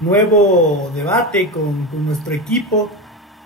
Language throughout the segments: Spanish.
nuevo debate con, nuestro equipo.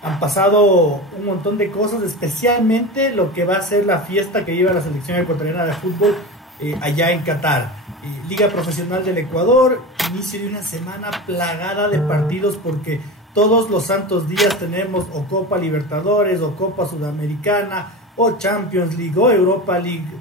Han pasado un montón de cosas, especialmente lo que va a ser la fiesta que lleva la selección ecuatoriana de fútbol eh, allá en Qatar. Eh, Liga Profesional del Ecuador, inicio de una semana plagada de partidos porque todos los santos días tenemos o Copa Libertadores o Copa Sudamericana o Champions League o Europa League.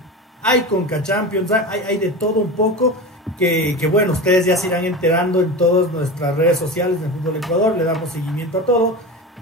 Hay Conca Champions, hay, hay de todo un poco que, bueno, ustedes ya se irán enterando en todas nuestras redes sociales de Fútbol Ecuador, le damos seguimiento a todo.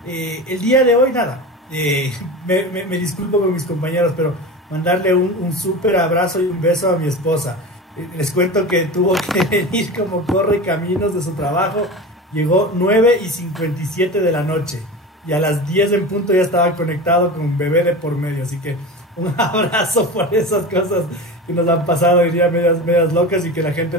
Eh, el día de hoy, nada, eh, me, disculpo con mis compañeros, pero mandarle un, un súper abrazo y un beso a mi esposa. Eh, les cuento que tuvo que venir como corre caminos de su trabajo, llegó 9 y 57 de la noche y a las 10 en punto ya estaba conectado con un bebé de por medio, así que un abrazo por esas cosas que nos han pasado, diría, medias, medias locas y que la gente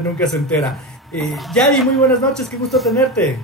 nunca se entera. Eh, Yadi, muy buenas noches, qué gusto tenerte.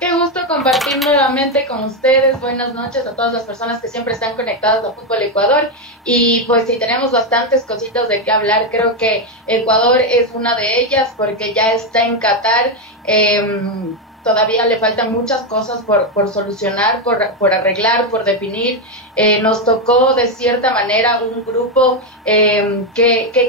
Qué gusto compartir nuevamente con ustedes. Buenas noches a todas las personas que siempre están conectadas a Fútbol Ecuador. Y pues si tenemos bastantes cositas de qué hablar. Creo que Ecuador es una de ellas porque ya está en Qatar. Eh, todavía le faltan muchas cosas por, por solucionar, por, por, arreglar, por definir. Eh, nos tocó de cierta manera un grupo eh, que, que,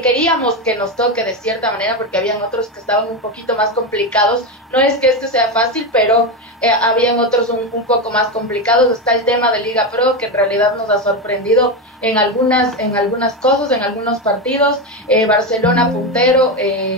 queríamos que nos toque de cierta manera porque habían otros que estaban un poquito más complicados. No es que este sea fácil, pero eh, habían otros un, un, poco más complicados. Está el tema de Liga Pro que en realidad nos ha sorprendido en algunas, en algunas cosas, en algunos partidos. Barcelona puntero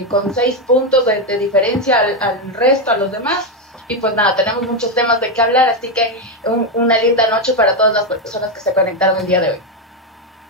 con seis puntos de, diferencia al resto, a los demás. Y pues nada, tenemos muchos temas de qué hablar, así que un, una linda noche para todas las personas que se conectaron el día de hoy.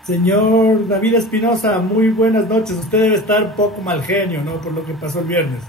Señor David Espinosa, muy buenas noches. Usted debe estar poco mal genio, ¿no? Por lo que pasó el viernes.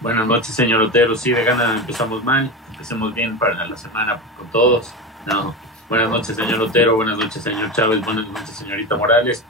buenas noches, señor Otero. Sí, de gana empezamos mal. Empecemos bien para la semana con todos. No. Buenas noches, señor Otero. Buenas noches, señor Chávez. Buenas noches, señorita Morales.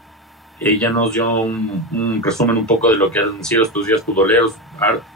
Ella nos dio un, un, resumen un poco de lo que han sido estos días futboleros,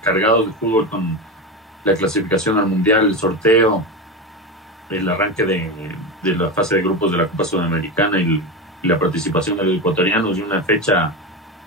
cargados de fútbol con la clasificación al Mundial, el sorteo, el arranque de, de la fase de grupos de la Copa Sudamericana y, y la participación de los ecuatorianos y una fecha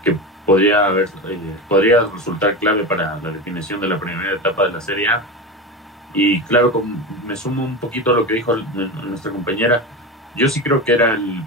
que podría, haber, eh, podría resultar clave para la definición de la primera etapa de la Serie A. Y claro, me sumo un poquito a lo que dijo nuestra compañera, yo sí creo que era el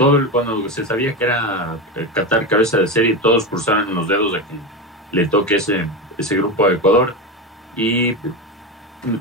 todo cuando se sabía que era Qatar cabeza de serie, todos cruzaron los dedos de que le toque ese, ese grupo a Ecuador. Y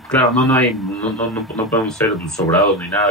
claro, no, no, hay, no, no, no podemos ser sobrados ni nada,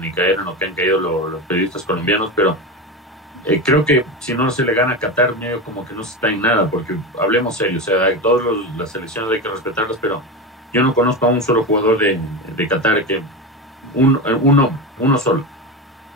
ni caer en lo que han caído los, periodistas colombianos, pero eh, creo que si no se le gana a Qatar, medio como que no se está en nada, porque hablemos serio, o todas las selecciones hay que respetarlas, pero yo no conozco a un solo jugador de, de Qatar que un, uno, uno solo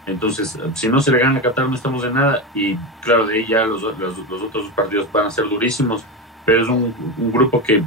entonces, si no se le gana a Qatar, no estamos en nada. Y claro, de ahí ya los, los, los otros partidos van a ser durísimos. Pero es un, grupo que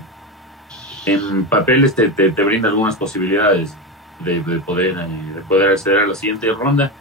en papeles te, te, te, brinda algunas posibilidades de, de, poder, de poder acceder a la siguiente ronda.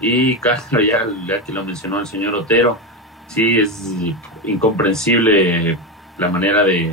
Y claro, ya, ya que lo mencionó el señor Otero, sí es incomprensible la manera de,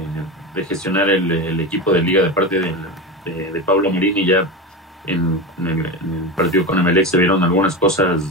de gestionar el, el, equipo de liga de parte de, de, de Pablo Marini. Ya en, en, el, en, el, partido con Emelec se vieron algunas cosas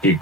que,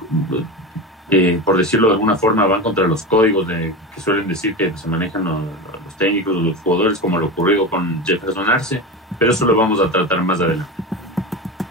eh, por decirlo de alguna forma, van contra los códigos de, que suelen decir que se manejan los, los técnicos, los jugadores, como lo ocurrido con Jefferson Arce, pero eso lo vamos a tratar más adelante.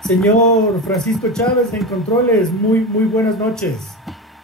Señor Francisco Chávez en Controles, muy, muy buenas noches.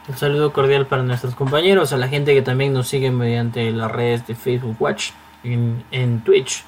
Un saludo cordial para nuestros compañeros, a la gente que también nos sigue mediante las redes de Facebook Watch en, en Twitch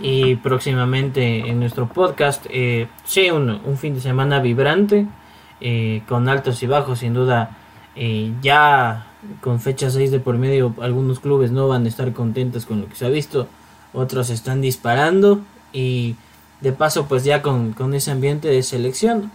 y próximamente en nuestro podcast. Eh, sí, un, un, fin de semana vibrante, eh, con altos y bajos, sin duda. Eh, ya con fecha 6 de por medio, algunos clubes no van a estar contentos con lo que se ha visto, otros están disparando y de paso, pues ya con, con ese ambiente de selección.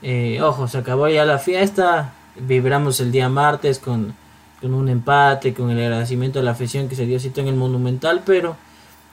Eh, ojo, se acabó ya la fiesta, vibramos el día martes con, con un empate, con el agradecimiento de la afición que se dio cita en el Monumental, pero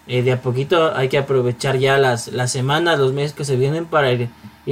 eh, de a poquito hay que aprovechar ya las, las semanas, los meses que se vienen para ir,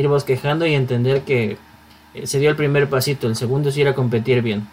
bosquejando y entender que eh, se dio el primer pasito, el segundo es ir a competir bien.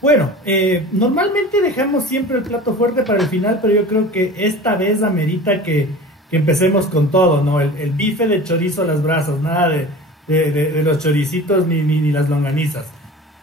Bueno, eh, normalmente dejamos siempre el plato fuerte para el final, pero yo creo que esta vez amerita que, que empecemos con todo, ¿no? El, bife de chorizo a las brasas, nada de, de, los choricitos ni, ni, las longanizas.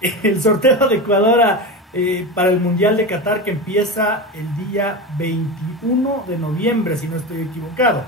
El sorteo de Ecuador eh, para el Mundial de Qatar que empieza el día 21 de noviembre, si no estoy equivocado.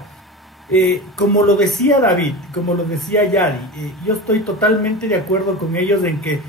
Eh, como lo decía David, como lo decía Yari, eh, yo estoy totalmente de acuerdo con ellos en que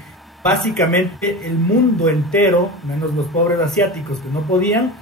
básicamente el mundo entero, menos los pobres asiáticos que no podían,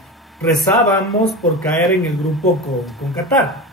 rezábamos por caer en el grupo con, con Qatar.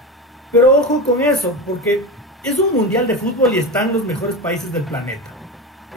Pero ojo con eso, porque es un mundial de fútbol y están los mejores países del planeta.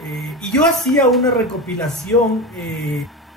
Eh, y yo hacía una recopilación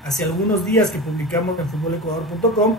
hace algunos días que publicamos en futbolecuador.com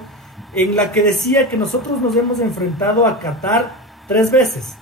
en la que decía que nosotros nos hemos enfrentado a Qatar tres veces.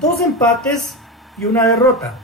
Dos empates y una derrota.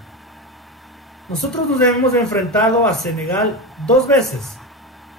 Nosotros nos hemos enfrentado a Senegal dos veces,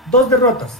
dos derrotas.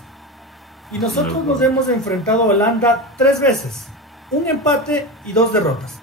Y nosotros nos hemos enfrentado a Holanda tres veces, un empate y dos derrotas.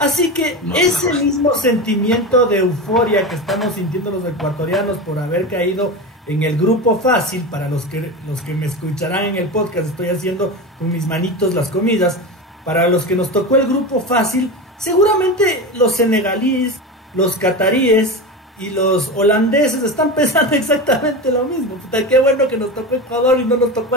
Así que ese mismo sentimiento de euforia que estamos sintiendo los ecuatorianos por haber caído en el grupo fácil, para los que, los que me escucharán en el podcast, estoy haciendo con mis manitos las comidas, para los que nos tocó el grupo fácil, seguramente los senegalíes, los cataríes y los holandeses están pensando exactamente lo mismo. Puta, qué bueno que nos tocó Ecuador y no nos tocó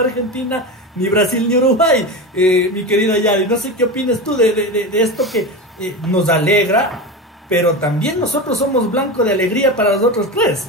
Argentina, ni Brasil, ni Uruguay, eh, mi querida Yari. No sé qué opinas tú de, de, esto que eh, nos alegra, pero también nosotros somos blanco de alegría para los otros tres.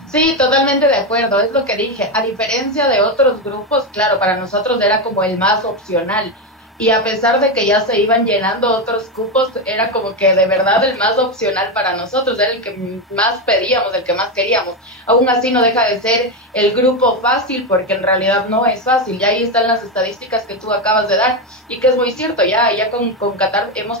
Sí, totalmente de acuerdo, es lo que dije. A diferencia de otros grupos, claro, para nosotros era como el más opcional. Y a pesar de que ya se iban llenando otros cupos, era como que de verdad el más opcional para nosotros, era el que más pedíamos, el que más queríamos. Aún así no deja de ser el grupo fácil, porque en realidad no es fácil. Ya ahí están las estadísticas que tú acabas de dar, y que es muy cierto, ya, ya con, con Qatar hemos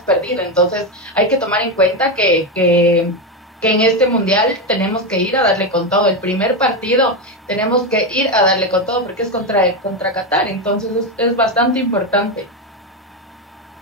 perdido. Entonces hay que tomar en cuenta que, que que en este mundial tenemos que ir a darle con todo. El primer partido tenemos que ir a darle con todo porque es contra, contra Qatar, entonces es, bastante importante.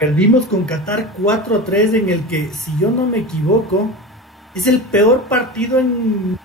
Perdimos con Qatar 4-3 en el que, si yo no me equivoco, es el peor partido en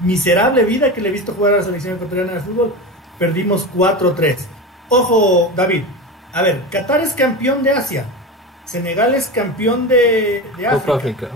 miserable vida que le he visto jugar a la selección ecuatoriana de fútbol. Perdimos 4-3. Ojo, David. A ver, Qatar es campeón de Asia. Senegal es campeón de, de África.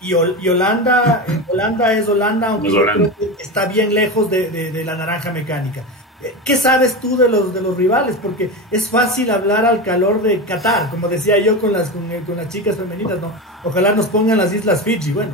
Y, Holanda, eh, Holanda es Holanda, aunque está bien lejos de, la naranja mecánica. Eh, ¿Qué sabes tú de los de los rivales? Porque es fácil hablar al calor de Qatar, como decía yo con las con, las chicas femeninas, ¿no? Ojalá nos pongan las Islas Fiji. Bueno,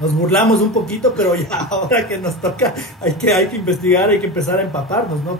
nos burlamos un poquito, pero ya ahora que nos toca, hay que hay que investigar, hay que empezar a empaparnos, ¿no?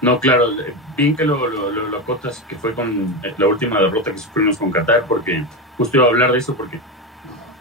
No, claro, bien que lo, lo, lo, acotas, que fue con la última derrota que sufrimos con Qatar, porque justo iba a hablar de eso, porque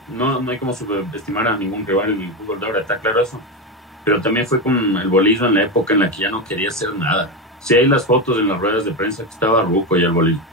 no, no hay como subestimar a ningún rival en el fútbol de ahora, está claro eso. Pero también fue con el bolismo en la época en la que ya no quería hacer nada. Si hay las fotos en las ruedas de prensa que estaba Ruco y el bolismo.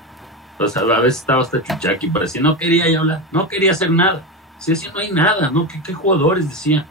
Entonces, a veces estaba hasta Chuchaki, parecía, no quería ya hablar, no quería hacer nada. Si decía, no hay nada, ¿no? ¿Qué, qué jugadores decía?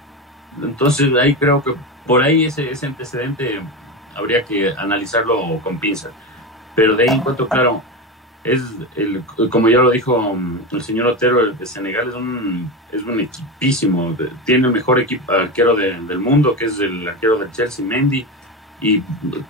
Entonces, ahí creo que por ahí ese, ese antecedente habría que analizarlo con pinzas. Pero de ahí en cuanto, claro, es el, como ya lo dijo mm, el señor Otero, el de Senegal es un, es un equipísimo, tiene el mejor equipo arquero del mundo, que es el arquero del Chelsea, Mendy, y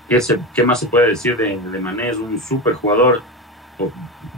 ¿qué, se, qué más se puede decir de, de Mané? Es un súper jugador,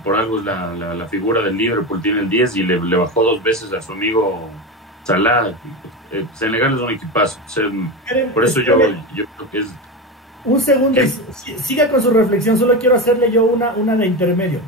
por, algo es la, la, figura del Liverpool, tiene el 10 y le, le, bajó dos veces a su amigo Salah. Eh, Senegal es un equipazo, por eso yo, yo creo que es un segundo, siga con su reflexión, solo quiero hacerle yo una, una de intermedio.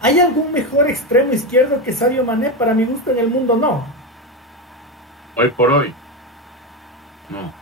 ¿Hay algún mejor extremo izquierdo que Sadio Mané? Para mi gusto en el mundo no. Hoy por hoy. No.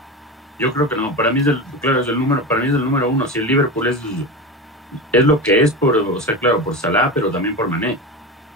Yo creo que no. Para mí es el, claro, es el número, para mí es el número uno. Si el Liverpool es, es lo que es por, o sea, claro, por Salah, pero también por Mané.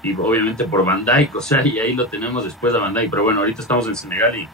Y obviamente por Van Dijk, o sea, y ahí lo tenemos después de Van Dijk. Pero bueno, ahorita estamos en Senegal y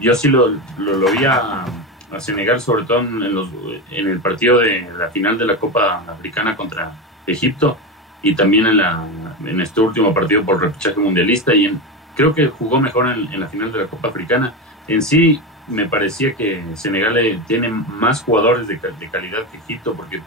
yo sí lo, lo, lo vi a, a Senegal, sobre todo en, el partido de la final de la Copa Africana contra, Egipto y también en este último partido por repechaje mundialista y en, creo que jugó mejor en, la final de la Copa Africana. En sí, me parecía que Senegal eh, tiene más jugadores de, de calidad que Egipto, porque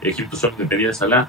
Egipto solo dependía de Salah.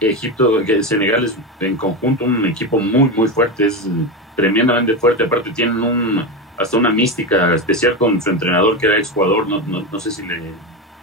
Egipto, Senegal es en conjunto un equipo muy, muy fuerte, es tremendamente fuerte. Aparte, tienen un, hasta una mística especial con su entrenador, que era exjugador. No, no, no sé si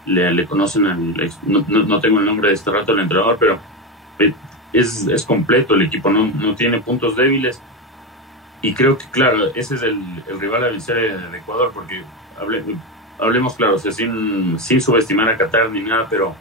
le, le, conocen, al, no, no, tengo el nombre de este rato del entrenador, pero eh, es, es completo el equipo, no, no tiene puntos débiles y creo que, claro, ese es el, rival a vencer de Ecuador, porque hablemos claro, o sea, sin, sin subestimar a Qatar ni nada, pero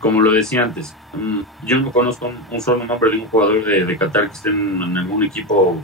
como lo decía antes, mm, yo no conozco un, solo nombre de un jugador de, de Qatar que esté en, algún equipo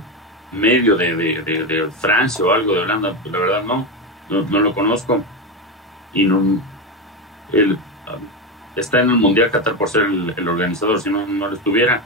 medio de, de, Francia o algo de Holanda, la verdad no, no, lo conozco. Y no, él está en el Mundial Qatar por ser el, organizador, si no, no lo estuviera.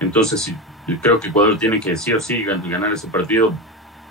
Entonces, si creo que Ecuador tiene que sí o sí ganar ese partido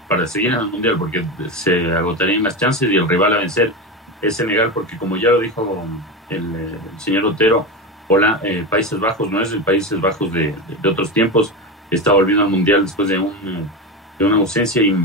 para seguir en el Mundial, porque se agotarían las chances y el rival a vencer es Senegal, porque como ya lo dijo el, señor Otero, hola, eh, Países Bajos no es el Países Bajos de, otros tiempos, está volviendo al Mundial después de, un, de una ausencia y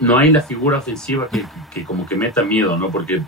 no hay la figura ofensiva que, que, como que meta miedo, ¿no? Porque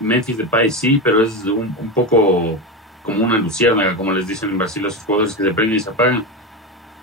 Memphis de País sí, pero es un, poco como una luciérnaga, como les dicen en Brasil a sus jugadores que se prenden y se apagan.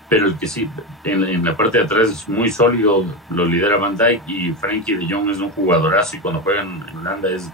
Pero el que sí, en, la parte de atrás es muy sólido, lo lidera Van Dijk y Frankie de Jong es un jugadorazo y cuando juegan en Holanda es,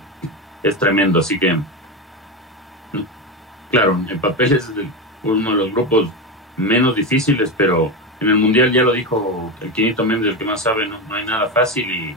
es tremendo. Así que, claro, en papel es uno de los grupos menos difíciles, pero en el Mundial ya lo dijo el Quinito Méndez, el que más sabe, no, no hay nada fácil y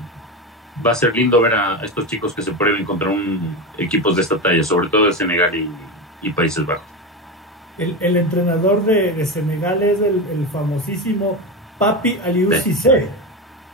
va a ser lindo ver a estos chicos que se prueben contra un equipos de esta talla, sobre todo el Senegal y, y Países Bajos. El, el entrenador de, de, Senegal es el, el famosísimo Papi Aliou Cissé.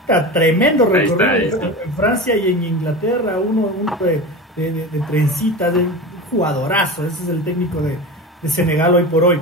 Está tremendo recorrido en Francia y en Inglaterra, uno, de, de, de, trencitas, de jugadorazo, ese es el técnico de, de Senegal hoy por hoy.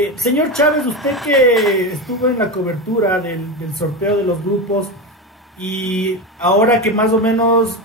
Eh, señor Chávez, usted que estuvo en la cobertura del, del, sorteo de los grupos y ahora que más o menos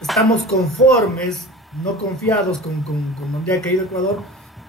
estamos conformes no confiados con, con, con donde ha caído Ecuador.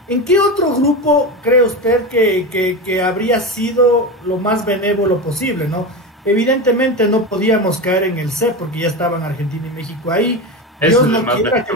¿En qué otro grupo cree usted que, que, habría sido lo más benévolo posible? ¿no? Evidentemente no podíamos caer en el C porque ya estaban Argentina y México ahí. Dios no, quiera que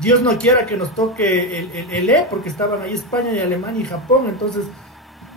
Dios no quiera que nos toque el, el, E porque estaban ahí España y Alemania y Japón. Entonces,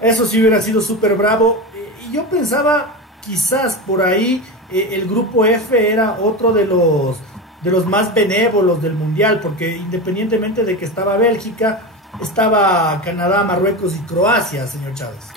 eso sí hubiera sido súper bravo. Y yo pensaba, quizás por ahí, eh, el grupo F era otro de los de los más benévolos del mundial, porque independientemente de que estaba Bélgica, estaba Canadá, Marruecos y Croacia, señor Chávez.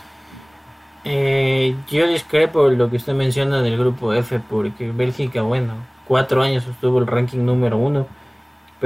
Eh, yo discrepo lo que usted menciona del grupo F, porque Bélgica, bueno, cuatro años estuvo el ranking número uno,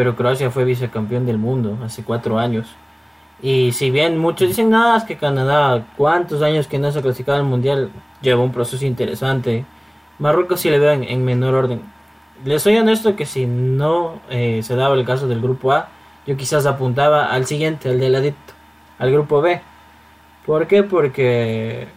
pero Croacia fue vicecampeón del mundo hace cuatro años. Y si bien muchos dicen, nada, es que Canadá, cuántos años que no se ha clasificado al mundial, lleva un proceso interesante. Marruecos sí le veo en menor orden les soy honesto que si no eh, se daba el caso del grupo A, yo quizás apuntaba al siguiente, al de ladito, al grupo B. ¿Por qué? Porque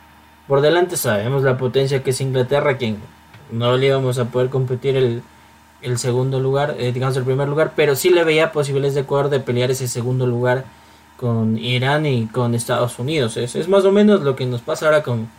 por delante sabemos la potencia que es Inglaterra, quien no le íbamos a poder competir el, el segundo lugar, eh, digamos el primer lugar, pero sí le veía posibilidades de Ecuador de pelear ese segundo lugar con Irán y con Estados Unidos. Es, más o menos lo que nos pasa ahora con,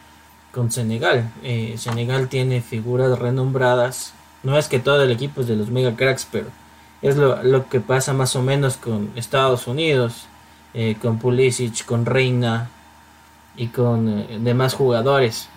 con Senegal. Eh, Senegal tiene figuras renombradas no es que todo el equipo es de los mega cracks, pero es lo, que pasa más o menos con Estados Unidos, eh, con Pulisic, con Reina y con eh, demás jugadores.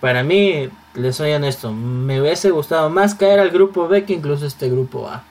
Para mí, les soy honesto, me hubiese gustado más caer al grupo B que incluso este grupo A.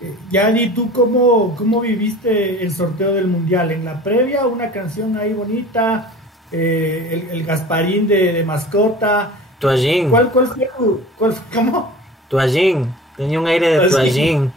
Eh, Yani, ¿tú cómo, cómo viviste el sorteo del Mundial? En la previa, una canción ahí bonita, el, Gasparín de, de mascota, Toallín. ¿Cuál, cuál fue tu, cuál, cómo? Toallín. Tenía un aire de toallín.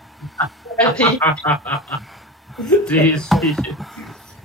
Sí, sí.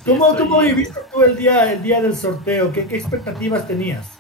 ¿Cómo, ¿Cómo, viviste tú el día, el día del sorteo? ¿Qué, ¿Qué, expectativas tenías?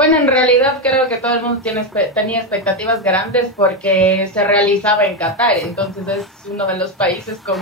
Bueno, en realidad creo que todo el mundo tiene, tenía expectativas grandes porque se realizaba en Qatar, entonces es uno de los países con,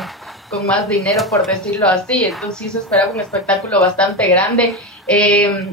con más dinero, por decirlo así, entonces sí se esperaba un espectáculo bastante grande. Eh,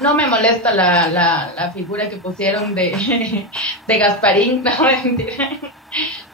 no me molesta la, la, figura que pusieron de, de Gasparín, no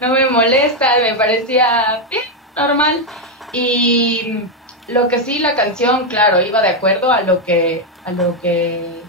no me molesta, me parecía normal. Y lo que sí, la canción, claro, iba de acuerdo a lo que, a lo que,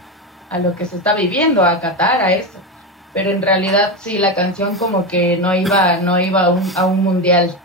a lo que se está viviendo, a Qatar, a eso. Pero en realidad sí, la canción como que no iba, no iba a un, a un mundial,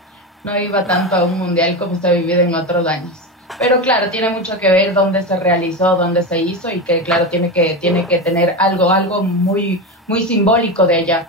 no iba tanto a un mundial como se ha vivido en otros años. Pero claro, tiene mucho que ver dónde se realizó, dónde se hizo y que claro, tiene que, tiene que tener algo, algo muy, muy simbólico de ella.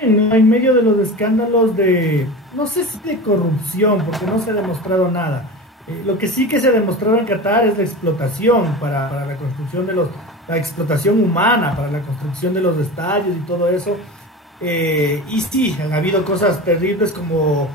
En medio de los escándalos de, no sé si de corrupción, porque no se ha demostrado nada. Eh, lo que sí que se ha demostrado en Qatar es la explotación para, para, la construcción de los, la explotación humana, para la construcción de los estadios y todo eso. Eh, y sí, han habido cosas terribles como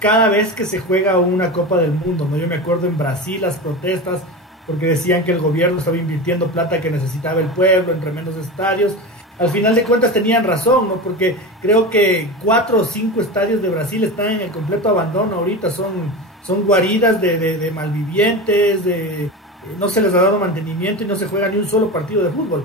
cada vez que se juega una Copa del Mundo, ¿no? Yo me acuerdo en Brasil las protestas porque decían que el gobierno estaba invirtiendo plata que necesitaba el pueblo en tremendos estadios. Al final de cuentas tenían razón, ¿no? Porque creo que cuatro o cinco estadios de Brasil están en el completo abandono ahorita, son, son guaridas de, de, malvivientes, de, eh, no se les ha dado mantenimiento y no se juega ni un solo partido de fútbol.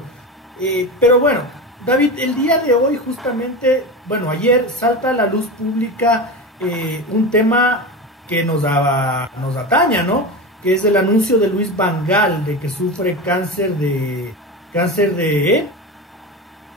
Eh, pero bueno, David, el día de hoy justamente, bueno, ayer salta a la luz pública eh, un tema que nos, daba, nos ataña, ¿no? Que es el anuncio de Luis Vangal de que sufre cáncer de cáncer de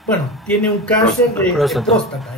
bueno, tiene un cáncer de, próstata,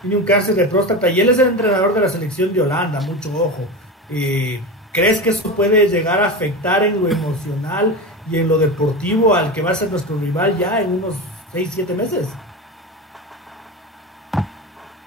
tiene un cáncer de próstata y él es el entrenador de la selección de Holanda, mucho ojo. Eh, ¿Crees que eso puede llegar a afectar en lo emocional y en lo deportivo al que va a ser nuestro rival ya en unos 6, 7 meses?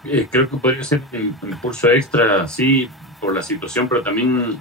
Eh, creo que podría ser un impulso extra, sí, por la situación, pero también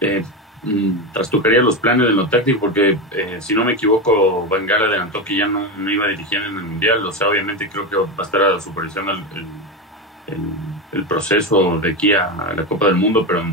eh, mm, trastocaría los planes de lo táctico, porque eh, si no me equivoco, Bangala adelantó que ya no, iba a dirigir en el Mundial, o sea, obviamente creo que va a estar a supervisando el, el, proceso de aquí a, la Copa del Mundo, pero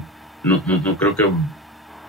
no, no, creo que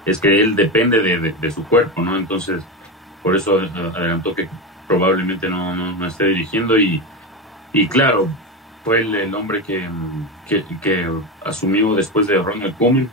es que él depende de, de, su cuerpo, ¿no? Entonces, por eso adelantó que probablemente no, no esté dirigiendo y, y claro, fue el, hombre que, que, asumió después de Ronald Koeman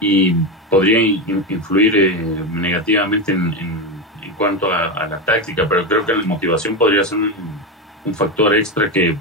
y podría influir eh, negativamente en, en, cuanto a, la táctica, pero creo que la motivación podría ser un, factor extra que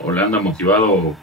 Holanda motivado,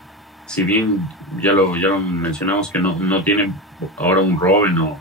si bien ya lo, ya lo mencionamos que no, no tiene ahora un Robin o,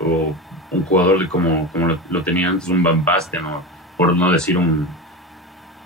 o un jugador de como, como lo, tenía antes, un Van Basten, o, por no decir un,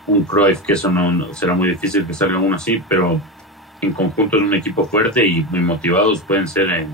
un Cruyff, que eso no, será muy difícil que salga uno así, pero en conjunto en un equipo fuerte y muy motivados pueden ser eh,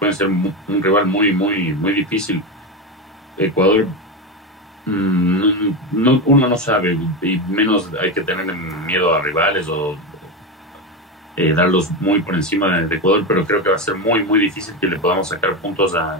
pueden ser un rival muy muy muy difícil. Ecuador mm, no, uno no sabe y menos hay que tener miedo a rivales o eh, darlos muy por encima de, Ecuador, pero creo que va a ser muy muy difícil que le podamos sacar puntos a,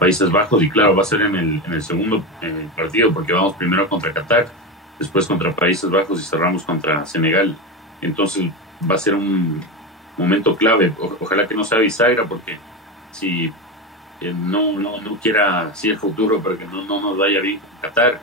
Países Bajos y claro va a ser en el, en el segundo eh, partido porque vamos primero contra Qatar después contra Países Bajos y cerramos contra Senegal. Entonces va a ser un momento clave. ojalá que no sea bisagra porque si eh, no, no, no quiera así el futuro para que no, no nos vaya bien Qatar,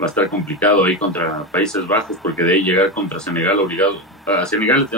va a estar complicado ahí contra Países Bajos porque de ahí llegar contra Senegal obligado. A Senegal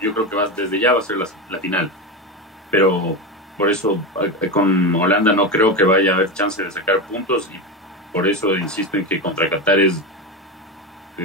yo creo que va, desde ya va a ser la, la final. Pero por eso eh, con Holanda no creo que vaya a haber chance de sacar puntos y por eso insisto en que contra Qatar es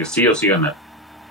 sí o sí ganar.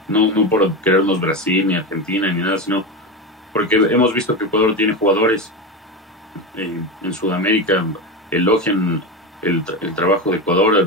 No, no por querernos Brasil, ni Argentina, ni nada, sino porque hemos visto que Ecuador tiene jugadores en Sudamérica, elogian el, el, trabajo de Ecuador,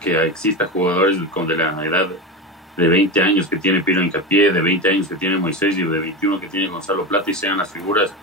que exista jugadores con de la edad de 20 años que tiene Piro Incapié, de 20 años que tiene Moisés y de 21 que tiene Gonzalo Plata y sean las figuras,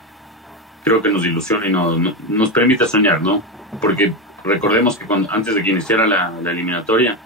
creo que nos ilusiona y nos, nos permite soñar, ¿no? Porque recordemos que cuando, antes de que iniciara la, la eliminatoria,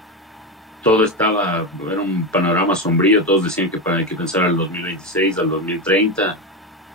todo estaba, era un panorama sombrío, todos decían que hay que pensar al 2026, al 2030.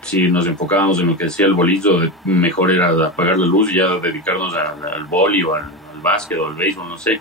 Si nos enfocábamos en lo que decía el bolillo, mejor era apagar la luz y ya dedicarnos al, boli o al, básquet o al béisbol, no sé.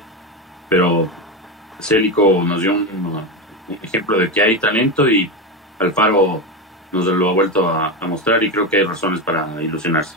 Pero Célico nos dio un, ejemplo de que hay talento y Alfaro nos lo ha vuelto a, a mostrar y creo que hay razones para ilusionarse.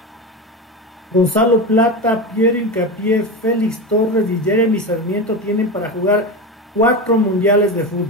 Gonzalo Plata, Pierre Incapié, Félix Torres y Jeremy Sarmiento tienen para jugar cuatro mundiales de fútbol.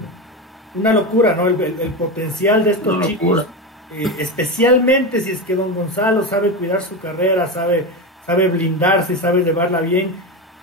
Una locura, ¿no? El, potencial de estos chicos, eh, especialmente si es que don Gonzalo sabe cuidar su carrera, sabe, sabe blindarse, sabe llevarla bien,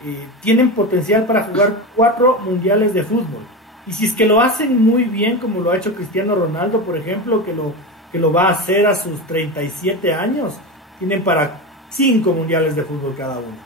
eh, tienen potencial para jugar cuatro mundiales de fútbol. Y si es que lo hacen muy bien, como lo ha hecho Cristiano Ronaldo, por ejemplo, que lo, que lo va a hacer a sus 37 años, tienen para cinco mundiales de fútbol cada uno.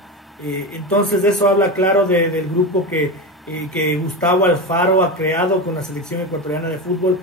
Eh, entonces eso habla claro del grupo que, eh, que Gustavo Alfaro ha creado con la selección ecuatoriana de fútbol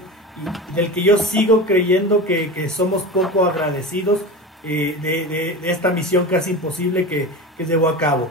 del que yo sigo creyendo que, que somos poco agradecidos eh, de, de, esta misión casi imposible que, que llevó a cabo.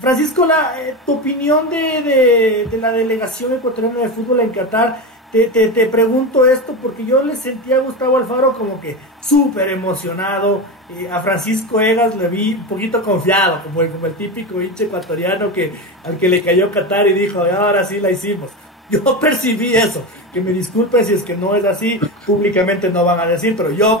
Francisco, la, eh, tu opinión de, de, la delegación ecuatoriana de fútbol en Qatar, te, te, te, pregunto esto porque yo le sentí a Gustavo Alfaro como que súper emocionado, eh, a Francisco Egas le vi un poquito confiado, como el, como el típico hincha ecuatoriano que, al que le cayó Qatar y dijo, ahora sí la hicimos. Yo percibí eso, que me disculpen si es que no es así, públicamente no van a decir, pero yo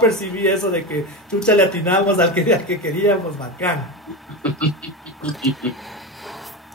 percibí eso de que chucha le atinamos al que, al que queríamos, bacán.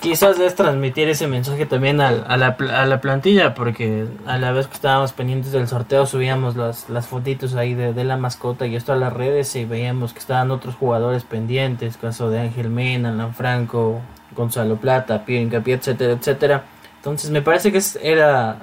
Quizás es transmitir ese mensaje también a, la, a, la, plantilla, porque a la vez que estábamos pendientes del sorteo subíamos las, las fotitos ahí de, la mascota y esto a las redes y veíamos que estaban otros jugadores pendientes, caso de Ángel Mena, Alan Franco, Gonzalo Plata, Pierre Incapié, etcétera, etcétera. Entonces me parece que era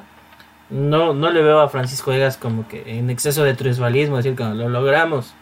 no, no le veo a Francisco Egas como que en exceso de triunfalismo, decir que lo logramos.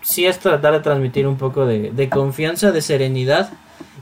Sí es tratar de transmitir un poco de, confianza, de serenidad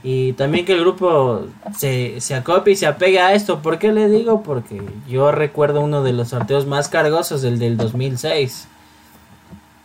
y también que el grupo se, se acopie y se apegue a esto. ¿Por qué le digo? Porque yo recuerdo uno de los sorteos más cargosos, el del 2006.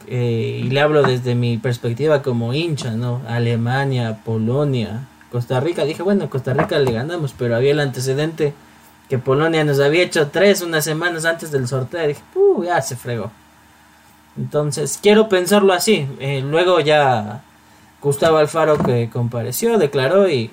Eh, y le hablo desde mi perspectiva como hincha, ¿no? Alemania, Polonia, Costa Rica. Dije, bueno, Costa Rica le ganamos, pero había el antecedente que Polonia nos había hecho tres unas semanas antes del sorteo. Dije, uh, ya se fregó. Entonces, quiero pensarlo así. Eh, luego ya Gustavo Alfaro que compareció, declaró y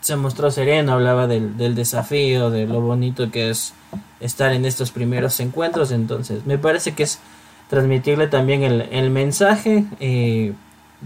se mostró sereno, hablaba del, del, desafío, de lo bonito que es estar en estos primeros encuentros. Entonces, me parece que es transmitirle también el, el mensaje eh,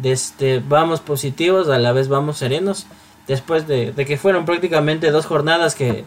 este vamos positivos, a la vez vamos serenos, después de, de que fueron prácticamente dos jornadas que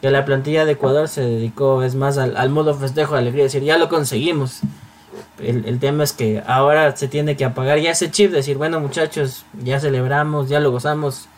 que la plantilla de Ecuador se dedicó es más al, modo festejo, alegría, decir, ya lo conseguimos. El, tema es que ahora se tiene que apagar ya ese chip, decir, bueno muchachos, ya celebramos, ya lo gozamos,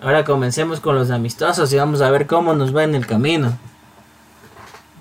ahora comencemos con los amistosos y vamos a ver cómo nos va en el camino.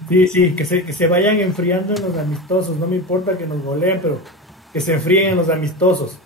Sí, sí, que se, que se vayan enfriando en los amistosos, no me importa que nos goleen, pero que se enfríen en los amistosos.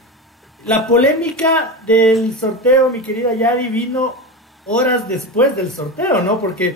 La polémica del sorteo, mi querida Yadi, vino horas después del sorteo, ¿no? Porque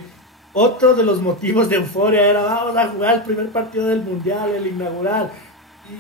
otro de los motivos de euforia era vamos a jugar el primer partido del mundial, el inaugural,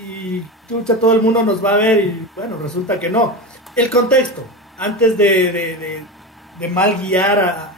y tucha, todo el mundo nos va a ver, y bueno, resulta que no. El contexto, antes de, mal guiar a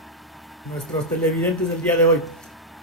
nuestros televidentes del día de hoy.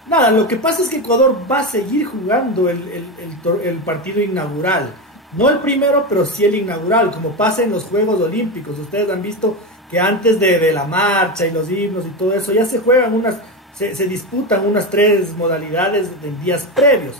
Nada, lo que pasa es que Ecuador va a seguir jugando el, el, el partido inaugural. No el primero, pero sí el inaugural, como pasa en los Juegos Olímpicos. Ustedes han visto que antes de, la marcha y los himnos y todo eso, ya se juegan unas, se, disputan unas tres modalidades en días previos.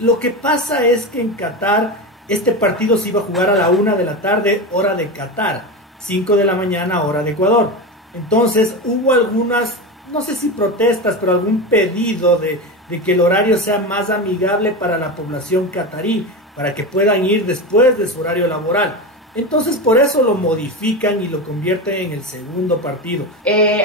Lo que pasa es que en Qatar este partido se iba a jugar a la una de la tarde, hora de Qatar, 5 de la mañana, hora de Ecuador. Entonces hubo algunas, no sé si protestas, pero algún pedido de, de que el horario sea más amigable para la población catarí, para que puedan ir después de su horario laboral. Entonces por eso lo modifican y lo convierten en el segundo partido. Eh,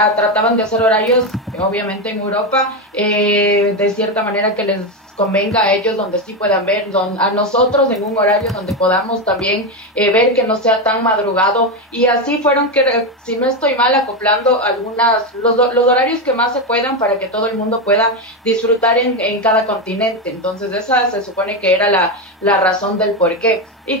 trataban de hacer horarios, obviamente en Europa, eh, de cierta manera que les convenga a ellos donde sí puedan ver, a nosotros en un horario donde podamos también eh, ver que no sea tan madrugado y así fueron que, si no estoy mal, acoplando algunas, los, horarios que más se puedan para que todo el mundo pueda disfrutar en, en cada continente. Entonces esa se supone que era la, la razón del por qué. Y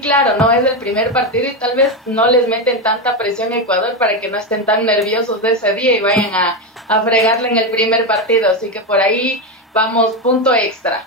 claro, no es el primer partido y tal vez no les meten tanta presión a Ecuador para que no estén tan nerviosos de ese día y vayan a, a fregarle en el primer partido. Así que por ahí vamos, punto extra.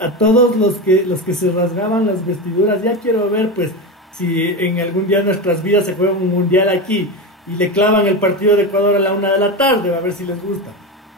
A, todos los que, los que se rasgaban las vestiduras, ya quiero ver pues si en algún día de nuestras vidas se juega un mundial aquí y le clavan el partido de Ecuador a la una de la tarde, a ver si les gusta.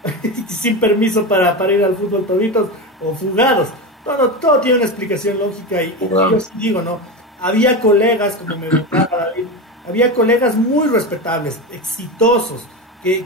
Sin permiso para, para ir al fútbol toditos o fugados. Todo, todo tiene una explicación lógica y, yo digo, ¿no? Había colegas, como me David, había colegas muy respetables, exitosos,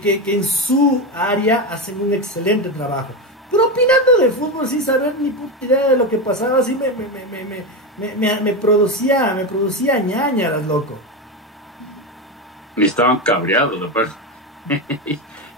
que, en su área hacen un excelente trabajo. Pero opinando de fútbol sin saber ni puta idea de lo que pasaba, así me, me, me, me producía, me producía ñañaras, loco. Y estaban cabreados,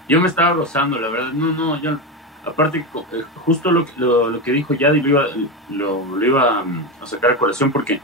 yo me estaba rozando, la verdad. No, no, yo, aparte, eh, justo lo, lo, lo que dijo Yadi lo iba, lo, lo iba mm, a sacar a corazón porque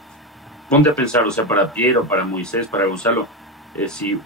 ponte a pensar, o sea, para Piero, para Moisés, para Gonzalo, eh, si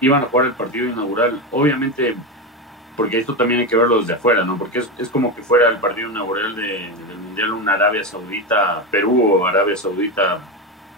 iban a jugar el partido inaugural, obviamente, porque esto también hay que verlo desde afuera, ¿no? Porque es, es como que fuera el partido inaugural de, del Mundial una Arabia Saudita, Perú o Arabia Saudita,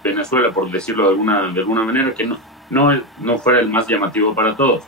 Venezuela, por decirlo de alguna, de alguna manera, que no, no, no fuera el más llamativo para todos.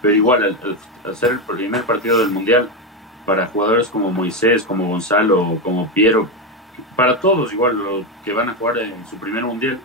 Pero igual, al, al el primer partido del Mundial, para jugadores como Moisés, como Gonzalo, como Piero, para todos igual los que van a jugar en su primer mundial,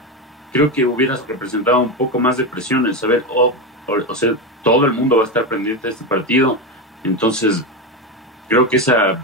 creo que hubieras representado un poco más de presión el saber, oh, o, o sea, todo el mundo va a estar pendiente de este partido, entonces creo que esa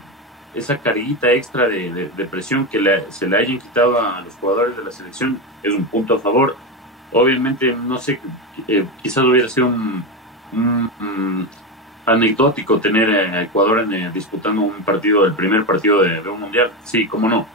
esa carguita extra de, de, de presión que le, se le hayan quitado a los jugadores de la selección es un punto a favor. Obviamente, no sé, eh, quizás hubiera sido un, un, un anecdótico tener a Ecuador en, eh, disputando un partido, el primer partido de, de, un mundial, sí, cómo no,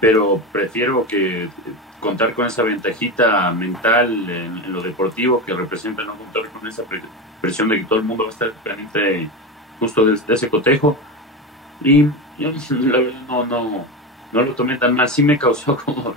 pero prefiero que contar con esa ventajita mental en, en lo deportivo que representa no contar con esa presión de que todo el mundo va a estar pendiente justo de, ese cotejo y yo la verdad no, no, no lo tomé tan mal, sí me causó como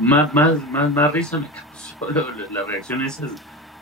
más, más, más, más risa me causó la, la reacción esa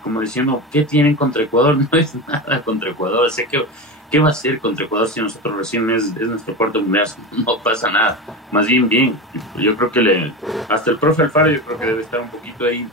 como diciendo, ¿qué tienen contra Ecuador? No es nada contra Ecuador. Sé que, ¿qué va a ser contra Ecuador si nosotros recién es, es nuestro cuarto mundial? No pasa nada. Más bien, bien. Yo creo que le, hasta el profe Alfaro, yo creo que debe estar un poquito ahí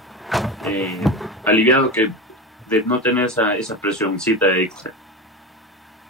eh, aliviado que de no tener esa, esa presioncita extra.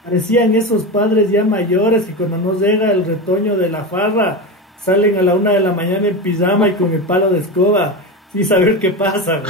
Parecían esos padres ya mayores que cuando nos llega el retoño de la farra salen a la una de la mañana en pijama y con el palo de escoba sin saber qué pasa.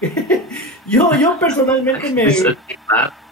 yo, yo personalmente me.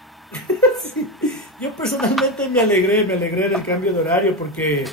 sí. Yo personalmente me alegré, me alegré del cambio de horario porque,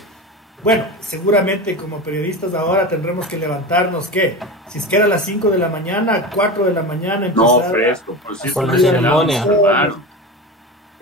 bueno, seguramente como periodistas ahora tendremos que levantarnos, ¿qué? Si es que era a las 5 de la mañana, 4 de la mañana, empezar No, fresco, por si con la ceremonia. Claro.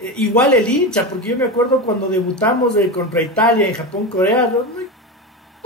Eh, igual el hincha, porque yo me acuerdo cuando debutamos de, contra Italia en Japón, Corea, no,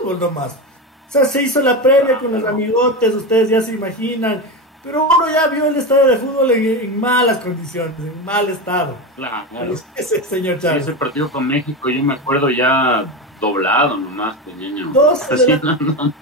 no, no más. O sea, se hizo la previa con los amigotes, ustedes ya se imaginan pero uno ya vio el estadio de fútbol en, en malas condiciones, en mal estado. Claro. Ese señor Chávez. ese partido con México, yo me acuerdo ya doblado nomás, pequeño. 12 de la- no, no.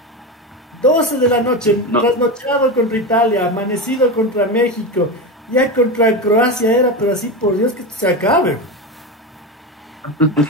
12 de la noche, No. trasnochado contra Italia, amanecido contra México, ya contra Croacia era, pero así por Dios que se acabe.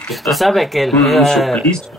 Usted sabe que, el-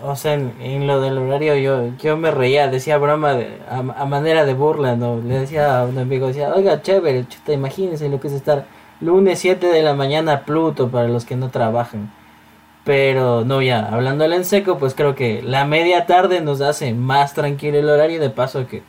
o sea, en, en lo del horario yo, yo me reía, decía broma de- a, a manera de burla, ¿no? Le decía a un amigo, decía, oiga, chévere, chuta, imagínense lo que es estar lunes 7 de la mañana Pluto para los que no trabajan. Pero no, ya, hablándole en seco, pues creo que la media tarde nos hace más tranquilo el horario, de paso que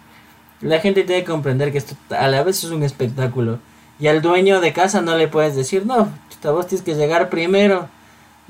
la gente tiene que comprender que esto a la vez es un espectáculo. Y al dueño de casa no le puedes decir, no, chuta, vos tienes que llegar primero.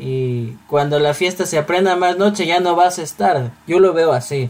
Y cuando la fiesta se aprenda más noche ya no vas a estar. Yo lo veo así.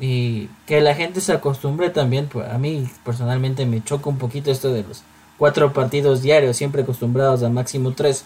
Y que la gente se acostumbre también. Pues a mí personalmente me choca un poquito esto de los cuatro partidos diarios, siempre acostumbrados a máximo tres.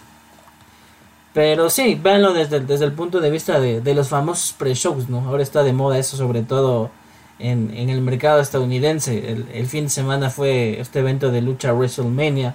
Pero sí, véanlo desde, desde el punto de vista de, de los famosos pre-shows, ¿no? Ahora está de moda eso, sobre todo en, en el mercado estadounidense. El, el fin de semana fue este evento de lucha WrestleMania.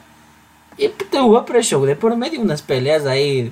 Y te hubo pre-show de por medio, unas peleas ahí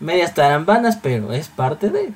medias tarambanas, pero es parte de.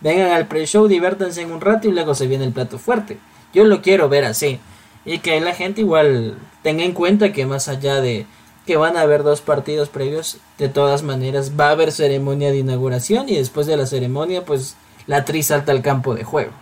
Vengan al pre-show, diviértanse en un rato y luego se viene el plato fuerte. Yo lo quiero ver así. Y que la gente igual tenga en cuenta que más allá de que van a haber dos partidos previos, de todas maneras va a haber ceremonia de inauguración y después de la ceremonia, pues la tri salta al campo de juego.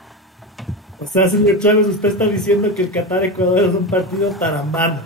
O sea, señor Chávez, usted está diciendo que el Qatar-Ecuador es un partido tarambano.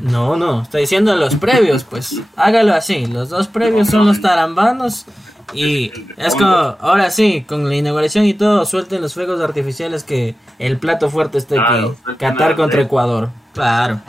No, no, estoy diciendo los previos, pues hágalo así. Los dos previos son los tarambanos. Y es como, ahora sí, con la inauguración y todo, suelten los fuegos artificiales que el plato fuerte esté Claro, que Qatar contra. Ecuador. Claro.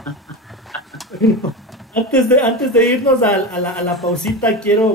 Antes de, antes de irnos a, a la, a la pausita, quiero,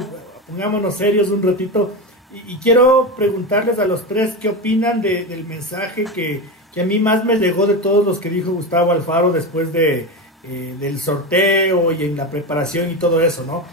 pongámonos serios un ratito, y, y quiero preguntarles a los tres qué opinan de- del mensaje que, que a mí más me llegó de todos los que dijo Gustavo Alfaro después de, eh, del sorteo y en la preparación y todo eso, ¿no?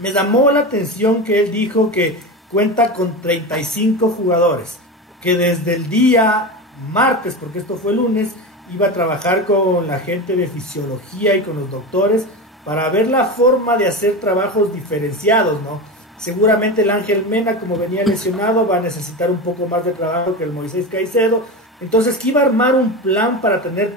Me llamó la atención que él dijo que cuenta con 35 jugadores, que desde el día martes, porque esto fue lunes, iba a trabajar con la gente de fisiología y con los doctores para ver la forma de hacer trabajos diferenciados, ¿no? Seguramente el Ángel Mena, como venía lesionado, va a necesitar un poco más de trabajo que el Moisés Caicedo. Entonces, que iba a armar un plan para tener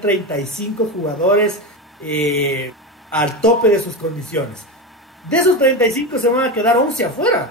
35 jugadores eh, al tope de sus condiciones. De esos 35 se van a quedar 11 afuera.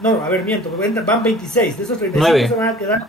No, a ver, miento, van 26. De esos 35 se van a quedar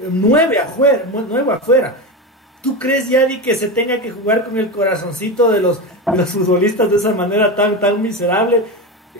9 eh, afuera, 9 afuera. ¿Tú crees, Yadi, que se tenga que jugar con el corazoncito de los, los futbolistas de esa manera tan, tan miserable?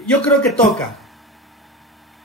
Yo creo que toca.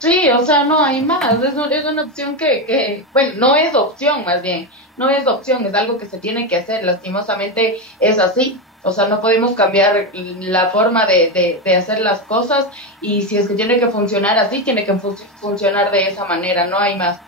Sí, o sea, no hay más. Es, es una opción que, que, bueno, no es opción más bien. No es opción, es algo que se tiene que hacer. Lastimosamente es así. O sea, no podemos cambiar la forma de, de, hacer las cosas y si es que tiene que funcionar así, tiene que funcionar de esa manera, no hay más.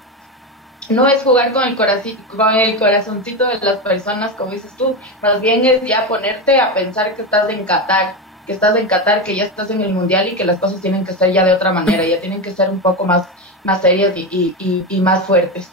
No es jugar con el, con el corazoncito de las personas, como dices tú, más bien es ya ponerte a pensar que estás en Qatar, que estás en Qatar, que ya estás en el Mundial y que las cosas tienen que ser ya de otra manera, ya tienen que ser un poco más, más serias y, y, y más fuertes.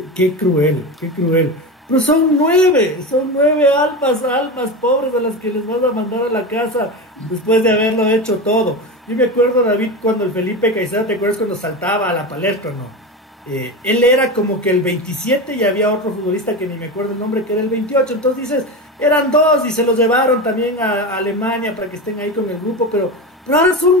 qué cruel, qué cruel. Pero son nueve, son nueve almas, almas pobres a las que les vas a mandar a la casa después de haberlo hecho todo. Yo me acuerdo, David, cuando el Felipe Caicedo, ¿te acuerdas cuando saltaba a la palestra, no? Eh, él era como que el 27 y había otro futbolista que ni me acuerdo el nombre, que era el 28. Entonces dices, eran dos y se los llevaron también a, Alemania para que estén ahí con el grupo, pero, pero ahora son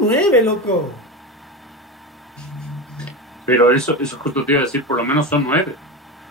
nueve, loco. Pero eso, eso justo te iba a decir, por lo menos son nueve.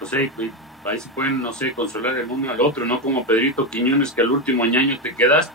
O sea, ahí se pueden, no sé, consolar el uno al otro, no como Pedrito Quiñones que al último año te quedaste.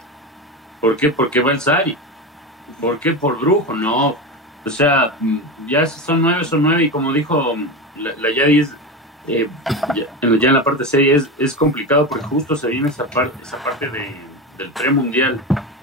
¿Por qué? Porque va el Sari. ¿Por qué? Por brujo, no. O sea, mm, ya son nueve, son nueve, y como dijo la, la eh, ya, en la parte 6 es, es complicado porque justo se viene esa parte, esa parte de, del premundial,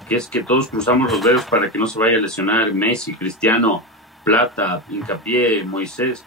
que es que todos cruzamos los dedos para que no se vaya a lesionar Messi, Cristiano, Plata, Hincapié, Moisés.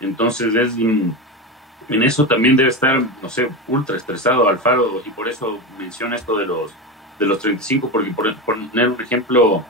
Entonces es en eso también debe estar, no sé, ultra estresado Alfaro y por eso menciona esto de los de los 35, porque por, poner un ejemplo,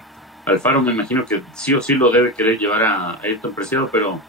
Alfaro me imagino que sí o sí lo debe querer llevar a Ayrton Preciado, pero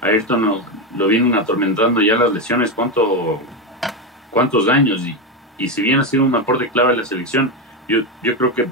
Ayrton no, lo vienen atormentando ya las lesiones, cuánto cuántos años y, y si bien ha sido un aporte clave en la selección, yo, yo creo que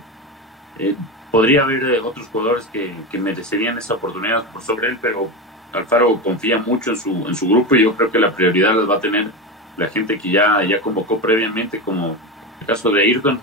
eh, podría haber eh, otros jugadores que, que merecerían esa oportunidad por sobre él, pero Alfaro confía mucho en su, en su grupo y yo creo que la prioridad las va a tener la gente que ya, ya convocó previamente, como el caso de Ayrton,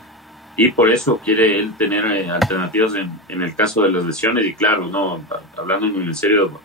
y por eso quiere él tener eh, alternativas en, en, el caso de las lesiones. Y claro, no hablando en serio,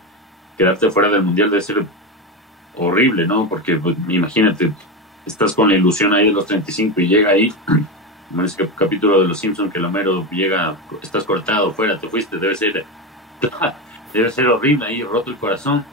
quedarte fuera del mundial debe ser horrible, ¿no? Porque pues, imagínate, estás con la ilusión ahí de los 35 y llega ahí, como en ese capítulo de Los Simpsons, que el Homero llega, estás cortado, fuera, te fuiste, debe ser debe ser horrible ahí, roto el corazón.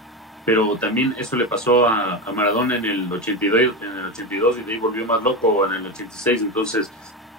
Pero también eso le pasó a, Maradona en el, 82, en el 82 y de ahí volvió más loco en el 86. Entonces,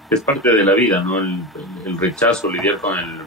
es parte de la vida, ¿no? El, rechazo, lidiar con, el,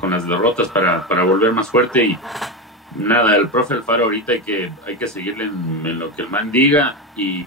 con las derrotas para, para volver más fuerte. Y nada, el profe Alfaro ahorita hay que, hay que seguirle en, lo que el man diga y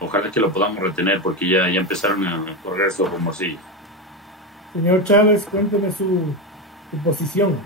ojalá que lo podamos retener porque ya, ya empezaron a correr su rumorcillo. Señor Chávez, cuénteme su, su posición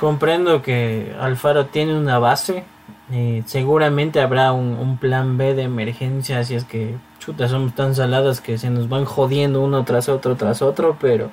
comprendo que Alfaro tiene una base. y seguramente habrá un, plan B de emergencia si es que chuta somos tan saladas que se nos van jodiendo uno tras otro tras otro. Pero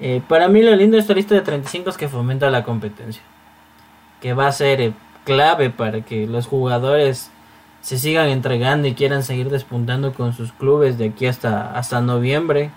eh, para mí lo lindo de esta lista de 35 es que fomenta la competencia. Que va a ser eh, clave para que los jugadores se sigan entregando y quieran seguir despuntando con sus clubes de aquí hasta, hasta noviembre.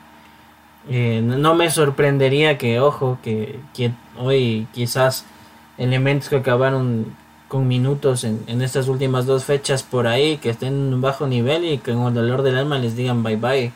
Eh, no me sorprendería que, ojo, que, hoy quizás elementos que acabaron con minutos en, en, estas últimas dos fechas por ahí, que estén en un bajo nivel y que con el dolor del alma les digan bye bye,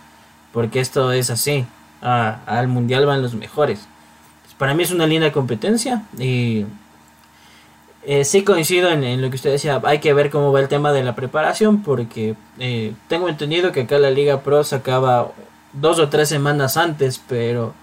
porque esto es así, al mundial van los mejores. para mí es una linda competencia y eh, sí coincido en, lo que usted decía, hay que ver cómo va el tema de la preparación, porque eh, tengo entendido que acá la Liga Pro se acaba dos o tres semanas antes, pero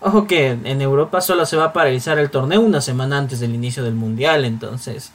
ojo que en Europa solo se va a paralizar el torneo una semana antes del inicio del mundial, entonces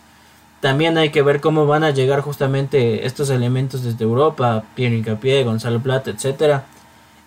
también hay que ver cómo van a llegar justamente estos elementos desde Europa, Pierre Incapié, Gonzalo Plata, etcétera.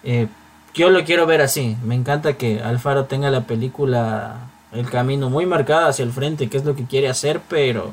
Eh, yo lo quiero ver así, me encanta que Alfaro tenga la película, el camino muy marcado hacia el frente, que es lo que quiere hacer, pero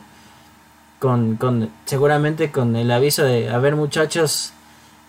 con, con seguramente con el aviso de, a ver muchachos,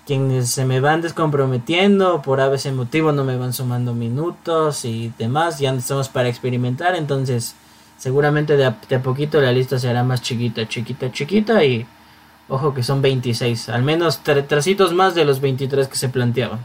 quienes se me van descomprometiendo por a veces motivo no me van sumando minutos y demás, ya estamos para experimentar, entonces seguramente de a, poquito la lista será más chiquita, chiquita, chiquita y ojo que son 26, al menos trasitos más de los 23 que se planteaban.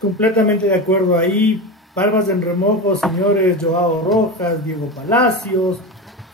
Completamente de acuerdo ahí, palmas en remojo, señores Joao Rojas, Diego Palacios,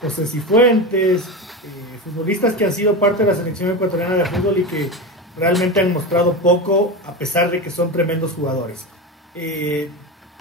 José Cifuentes, eh, futbolistas que han sido parte de la selección ecuatoriana de fútbol y que realmente han mostrado poco a pesar de que son tremendos jugadores. Eh,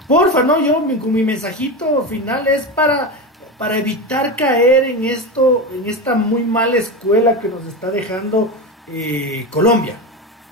porfa, no, yo mi, mi mensajito final es para, para evitar caer en esto, en esta muy mala escuela que nos está dejando eh, Colombia.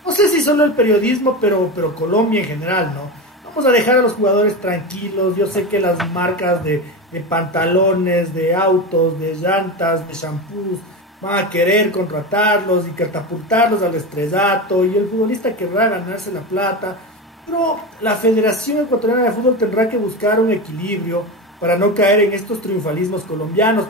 No sé si solo el periodismo, pero, pero Colombia en general, ¿no? Vamos a dejar a los jugadores tranquilos. Yo sé que las marcas de, de pantalones, de autos, de llantas, de shampoos, van a querer contratarlos y catapultarlos al estrellato y el futbolista querrá ganarse la plata, pero la Federación Ecuatoriana de Fútbol tendrá que buscar un equilibrio para no caer en estos triunfalismos colombianos,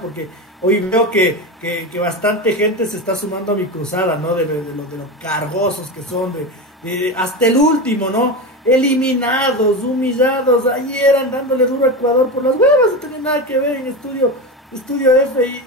porque hoy veo que, que, bastante gente se está sumando a mi cruzada, ¿no? De, de, de los cargosos que son, de, hasta el último, ¿no? Eliminados, humillados, ayer dándole duro a Ecuador por las huevas, no tiene nada que ver en estudio, estudio F y,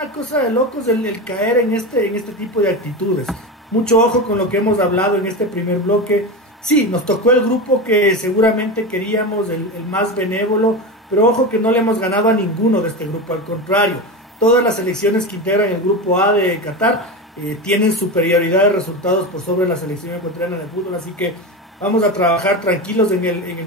una cosa de locos el, caer en este, en este tipo de actitudes. Mucho ojo con lo que hemos hablado en este primer bloque. Sí, nos tocó el grupo que seguramente queríamos, el, más benévolo, pero ojo que no le hemos ganado a ninguno de este grupo, al contrario, todas las selecciones que integran el grupo A de Qatar eh, tienen superioridad de resultados por sobre la selección ecuatoriana de fútbol, así que vamos a trabajar tranquilos en el, en el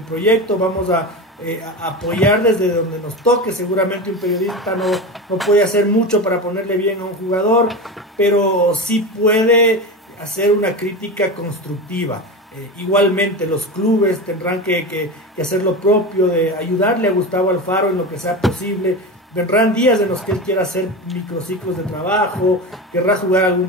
proyecto, vamos a eh, apoyar desde donde nos toque. Seguramente un periodista no, no puede hacer mucho para ponerle bien a un jugador, pero sí puede hacer una crítica constructiva. Eh, igualmente los clubes tendrán que, que, hacer lo propio, de ayudarle a Gustavo Alfaro en lo que sea posible. Vendrán días en los que él quiera hacer microciclos de trabajo, querrá jugar algún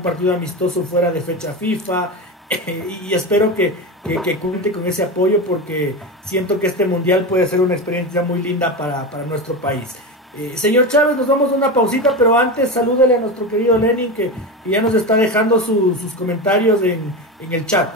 partido amistoso fuera de fecha FIFA, y espero que, que, cuente con ese apoyo porque siento que este mundial puede ser una experiencia muy linda para, nuestro país. Eh, señor Chávez, nos vamos a una pausita, pero antes salúdele a nuestro querido Lenin que, ya nos está dejando sus comentarios en, el chat.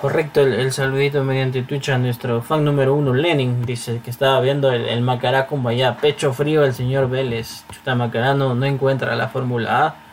Correcto, el, saludito mediante Twitch a nuestro fan número uno, Lenin, dice que estaba viendo el, el Macará como allá, pecho frío el señor Vélez. Chuta Macará no, no encuentra la Fórmula A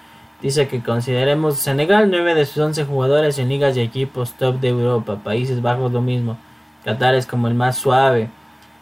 Dice que consideremos Senegal 9 de sus 11 jugadores en ligas y equipos top de Europa, Países Bajos lo mismo, Qatar es como el más suave.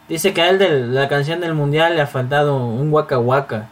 Dice que a él de la canción del mundial le ha faltado un waka waka.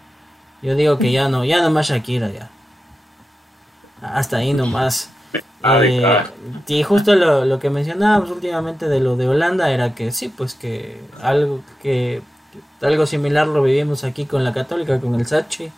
Yo digo que ya no, ya no más Shakira ya. Hasta ahí nomás. Eh, y justo lo, lo, que mencionábamos últimamente de lo de Holanda era que sí, pues que algo que algo similar lo vivimos aquí con la Católica, con el Sachi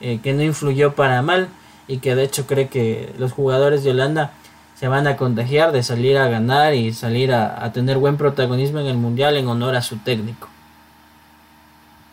eh, que no influyó para mal y que de hecho cree que los jugadores de Holanda se van a contagiar de salir a ganar y salir a, tener buen protagonismo en el mundial en honor a su técnico.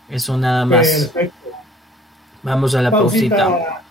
Eso nada más. Vamos a la pausita.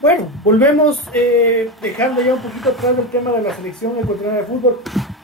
Bueno, volvemos eh, dejando ya un poquito atrás el tema de la selección ecuatoriana de fútbol.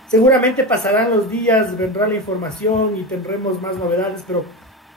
Seguramente pasarán los días, vendrá la información y tendremos más novedades, pero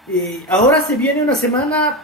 eh, ahora se viene una semana,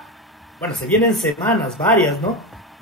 bueno, se vienen semanas, varias, ¿no?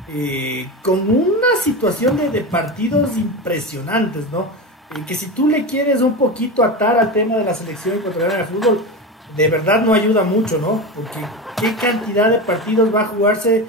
Eh, con una situación de, partidos impresionantes, ¿no? Eh, que si tú le quieres un poquito atar al tema de la selección ecuatoriana de fútbol, de verdad no ayuda mucho, ¿no? Porque qué cantidad de partidos va a jugarse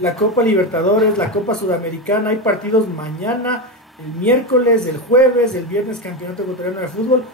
la Copa Libertadores, la Copa Sudamericana, hay partidos mañana, el miércoles, el jueves, el viernes Campeonato Ecuatoriano de Fútbol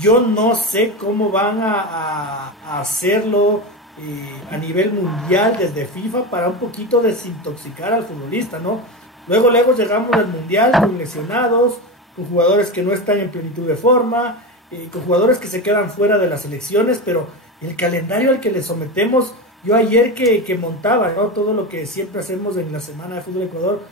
yo no sé cómo van a, hacerlo eh, a nivel mundial desde FIFA para un poquito desintoxicar al futbolista, ¿no? Luego, luego llegamos al mundial con lesionados, con jugadores que no están en plenitud de forma, eh, con jugadores que se quedan fuera de las elecciones, pero el calendario al que le sometemos, yo ayer que, montaba ¿no? todo lo que siempre hacemos en la semana de fútbol Ecuador,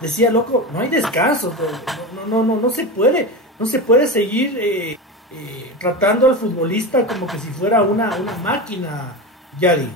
decía, loco, no hay descanso, no, no, no, no, se puede, no se puede seguir eh, eh, tratando al futbolista como que si fuera una, una máquina, Yari.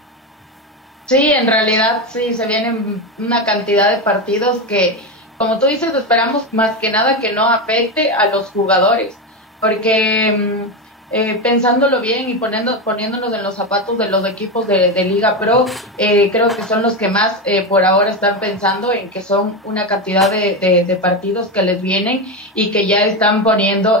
Sí, en realidad sí, se vienen una cantidad de partidos que, como tú dices, esperamos más que nada que no afecte a los jugadores, porque mm, eh, pensándolo bien y poniendo, poniéndonos en los zapatos de los equipos de, Liga Pro, eh, creo que son los que más eh, por ahora están pensando en que son una cantidad de, partidos que les vienen y que ya están poniendo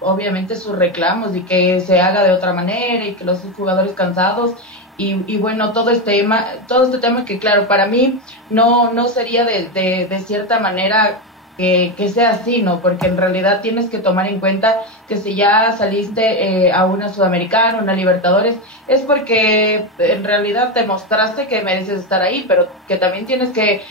obviamente sus reclamos y que se haga de otra manera y que los jugadores cansados y, bueno, todo este tema, todo este tema que claro, para mí no, no sería de, de cierta manera que, sea así, ¿no? Porque en realidad tienes que tomar en cuenta que si ya saliste eh, a una Sudamericana, una Libertadores, es porque en realidad te mostraste que mereces estar ahí, pero que también tienes que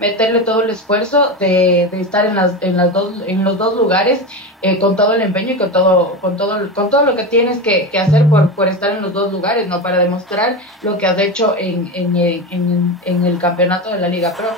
meterle todo el esfuerzo de, estar en, las, en, las dos, en los dos lugares eh, con todo el empeño y con todo, con todo, con todo lo que tienes que, hacer por, por estar en los dos lugares, ¿no? Para demostrar lo que has hecho en, en, en, en el campeonato de la Liga Pro.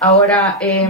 Ahora, eh,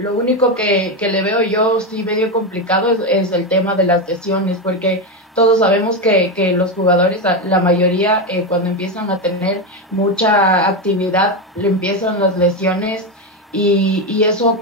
lo único que, le veo yo sí medio complicado es, el tema de las lesiones, porque todos sabemos que, los jugadores, la mayoría, eh, cuando empiezan a tener mucha actividad, le empiezan las lesiones y, eso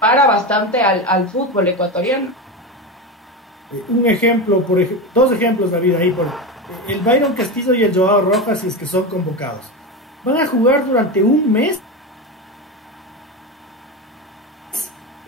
para bastante al, fútbol ecuatoriano. Eh, un ejemplo, por dos ejemplos, David, ahí por el Byron Castillo y el Joao Rojas, si es que son convocados. Van a jugar durante un mes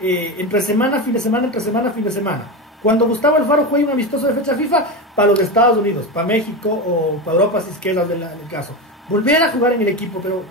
Eh, entre semana, fin de semana, entre semana, fin de semana. Cuando Gustavo Alfaro juega un amistoso de fecha FIFA, para los Estados Unidos, para México o para Europa, si es que es el, caso. Volver a jugar en el equipo, pero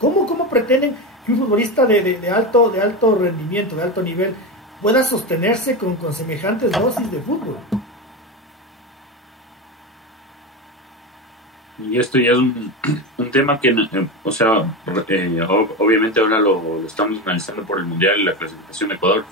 ¿cómo, cómo pretenden que un futbolista de, alto, de alto rendimiento, de alto nivel, pueda sostenerse con, con semejantes dosis de fútbol? Y esto ya es un, tema que, eh, o sea, eh, obviamente ahora lo, estamos analizando por el Mundial y la clasificación de Ecuador,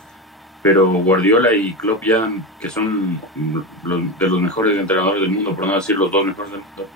pero Guardiola y Klopp ya, que son de los mejores entrenadores del mundo, por no decir los dos mejores del mundo,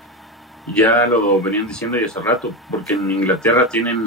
ya lo venían diciendo y hace rato, porque en Inglaterra tienen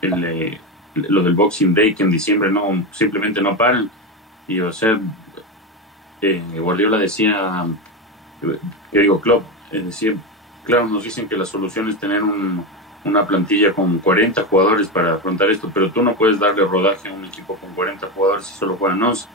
el, eh, lo del Boxing Day, que en diciembre no simplemente no paran. Y o sea, Guardiola decía, que digo, Klopp, decía, Claro, nos dicen que la solución es tener una plantilla con 40 jugadores para afrontar esto, pero tú no puedes darle rodaje a un equipo con 40 jugadores si solo juegan 11.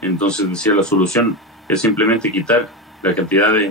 Entonces decía, la solución es simplemente quitar la cantidad de,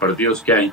partidos que hay,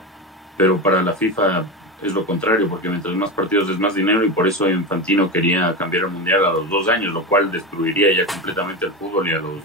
pero para la FIFA es lo contrario, porque mientras más partidos es más dinero y por eso Infantino quería cambiar el Mundial a los dos años, lo cual destruiría ya completamente el fútbol y a los,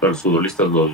los futbolistas los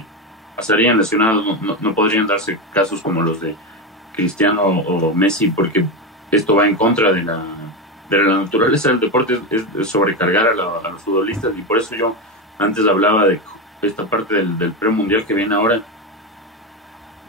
hacerían lesionados, no podrían darse casos como los de Cristiano o Messi, porque esto va en contra de la, de la naturaleza del deporte, es, sobrecargar a, los futbolistas y por eso yo antes hablaba de esta parte del, del premundial que viene ahora,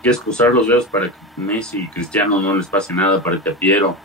que es cruzar los dedos para que Messi y Cristiano no les pase nada, para que a Piero,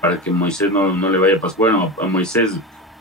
para que Moisés no, no le vaya a pasar. Bueno, a Moisés,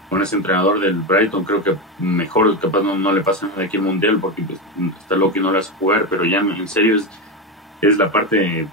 con ese entrenador del Brighton, creo que mejor capaz no, no le pasa nada aquí el mundial porque pues, está loco y no le hace jugar, pero ya en serio es, es la parte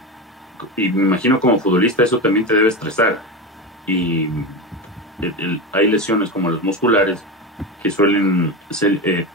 y me imagino como futbolista eso también te debe estresar. Y hay lesiones como las musculares que suelen ser eh,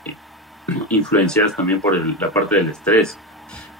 influenciadas también por la parte del estrés.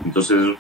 Entonces,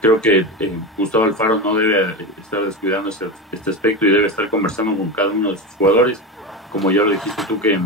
creo que eh, Gustavo Alfaro no debe estar descuidando este, este, aspecto y debe estar conversando con cada uno de sus jugadores. Como ya lo dijiste tú, que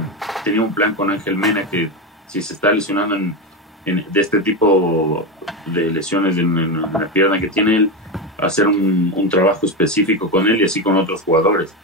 tenía un plan con Ángel Mena que si se está lesionando en, de este tipo de lesiones en, la pierna que tiene él, hacer un, trabajo específico con él y así con otros jugadores.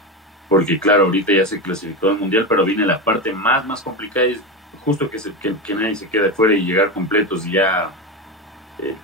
Porque claro, ahorita ya se clasificó al Mundial, pero viene la parte más, más complicada y es justo que, se, que, nadie se quede fuera y llegar completos y ya... Eh,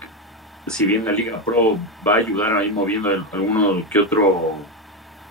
si bien la Liga Pro va a ayudar ahí moviendo alguno que otro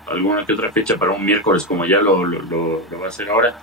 alguna que otra fecha para un miércoles como ya lo, lo, va a hacer ahora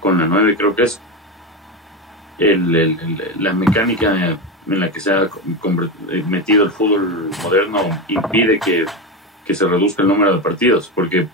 con la 9 creo que es el, la mecánica en la que se ha eh, metido el fútbol moderno impide que, se reduzca el número de partidos, porque,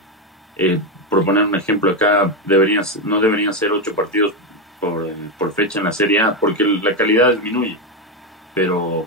eh, por poner un ejemplo acá, deberían, no deberían ser ocho partidos por, por fecha en la Serie A, porque la calidad disminuye, pero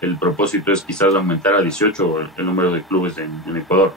el propósito es quizás aumentar a 18 el, número de clubes en, Ecuador.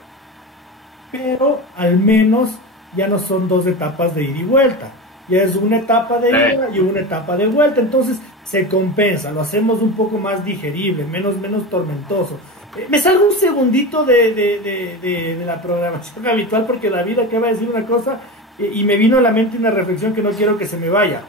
Pero al menos ya no son dos etapas de ida y vuelta, ya es una etapa de ida y una etapa de vuelta, entonces se compensa, lo hacemos un poco más digerible, menos, menos tormentoso. Eh, me salgo un segundito de, de, la programación habitual porque David acaba de decir una cosa eh, y me vino a la mente una reflexión que no quiero que se me vaya.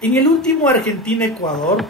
En el último Argentina-Ecuador,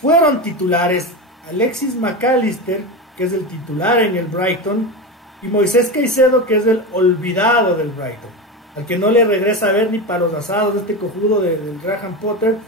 fueron titulares Alexis McAllister, que es el titular en el Brighton, y Moisés Caicedo, que es el olvidado del Brighton, al que no le regresa a ver ni para los asados de este cojudo de, del Graham Potter.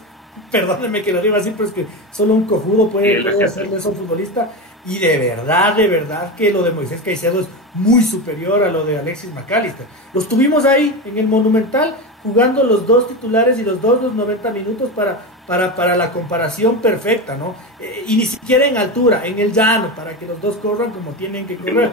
Perdónenme que lo diga así, pero es que solo un cojudo puede, puede hacerle eso a un futbolista. Y de verdad, de verdad que lo de Moisés Caicedo es muy superior a lo de Alexis McAllister. Los tuvimos ahí en el Monumental jugando los dos titulares y los dos los 90 minutos para, para, para la comparación perfecta, ¿no? Eh, y ni siquiera en altura, en el llano, para que los dos corran como tienen que correr.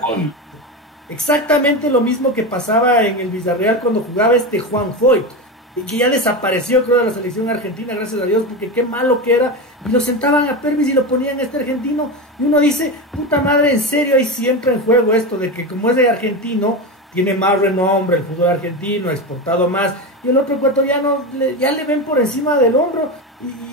Exactamente lo mismo que pasaba en el Villarreal cuando jugaba este Juan Foyt y que ya desapareció creo de la selección argentina, gracias a Dios, porque qué malo que era, y lo sentaban a Pervis y lo ponían a este argentino, y uno dice, puta madre, en serio, ahí siempre en juego esto de que como es de argentino, tiene más renombre el fútbol argentino, ha exportado más, y el otro ecuatoriano le, ya le ven por encima del hombro,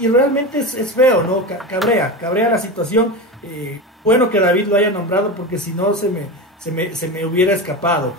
y, realmente es, feo, ¿no? Cabrea, cabrea la situación, eh, bueno que David lo haya nombrado, porque si no se me, se me, se me hubiera escapado.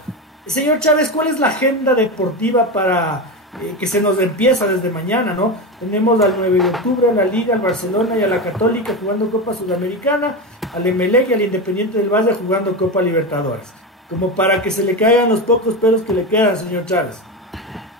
Señor Chávez, ¿cuál es la agenda deportiva para eh, que se nos empieza desde mañana, ¿no? Tenemos al 9 de octubre a la Liga, al Barcelona y a la Católica jugando Copa Sudamericana, al Emelec y al Independiente del Valle jugando Copa Libertadores. Como para que se le caigan los pocos pelos que le quedan, señor Chávez.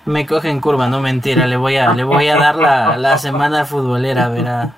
Me coge en curva, no mentira, le voy a, le voy a dar la, la semana futbolera, verá.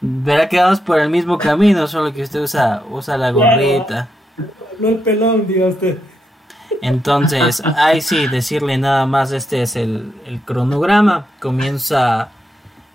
Verá que vamos por el mismo camino, solo que usted usa, usa la gorrita. No el pelón, diga usted. Entonces, ahí sí, decirle nada más, este es el, cronograma, comienza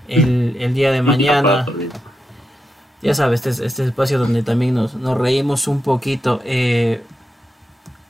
el, día de mañana. Ya sabes, este, este espacio donde también nos, reímos un poquito. Eh,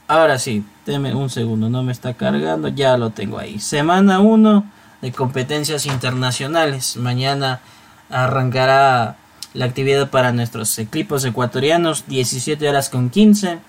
ahora sí, deme un segundo, no me está cargando, ya lo tengo ahí. Semana 1 de competencias internacionales. Mañana arrancará la actividad para nuestros equipos ecuatorianos, 17 horas con 15.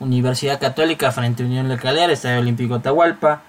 Universidad Católica frente a Unión La Calera, Estadio Olímpico Atahualpa.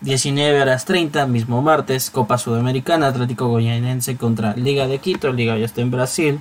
19 eh, horas 30, mismo martes, Copa Sudamericana, Atlético Goyanense contra Liga de Quito, Liga ya está en Brasil.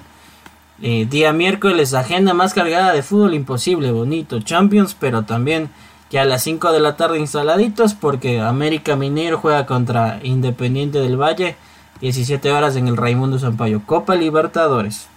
Eh, día miércoles, agenda más cargada de fútbol imposible, bonito, Champions, pero también ya a las 5 de la tarde instaladitos porque América Minero juega contra Independiente del Valle, 17 horas en el Raimundo Sampaio, Copa Libertadores.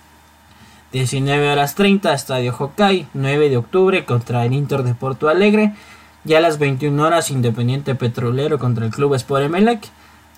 19 horas 30, Estadio Hokkaido, 9 de octubre contra el Inter de Porto Alegre. Ya a las 21 horas, Independiente Petrolero contra el Club Sport Emelec,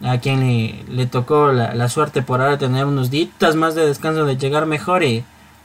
a quien le, tocó la, suerte por ahora tener unos días más de descanso de llegar mejor y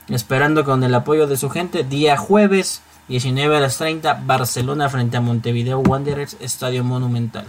esperando con el apoyo de su gente. Día jueves, 19 horas 30, Barcelona frente a Montevideo Wanderers, Estadio Monumental.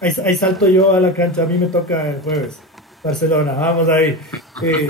Ahí, salto yo a la cancha, a mí me toca el jueves. Barcelona, vamos ahí. Eh,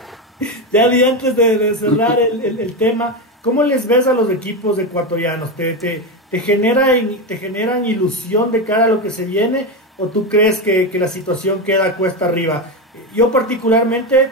ya antes de, cerrar el, tema, ¿cómo les ves a los equipos ecuatorianos? ¿Te, te, te, generan, ¿Te generan ilusión de cara a lo que se viene o tú crees que, la situación queda cuesta arriba? Yo particularmente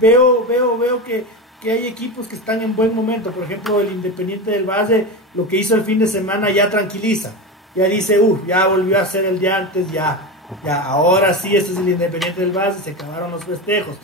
veo, veo, veo que, que hay equipos que están en buen momento. Por ejemplo, el Independiente del Valle, lo que hizo el fin de semana ya tranquiliza. Ya dice, uh, ya volvió a ser el de antes, ya, ya, ahora sí, este es el Independiente del Valle, se acabaron los festejos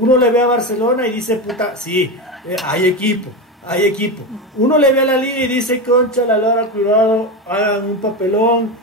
uno le ve a Barcelona y dice, puta, sí, eh, hay equipo, hay equipo. Uno le ve a la liga y dice, concha, la lora, cuidado, hagan un papelón.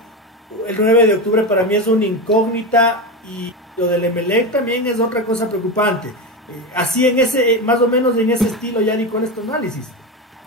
El 9 de octubre para mí es una incógnita y lo del Emelec también es otra cosa preocupante. Eh, así en ese, más o menos en ese estilo, ya ni con este análisis.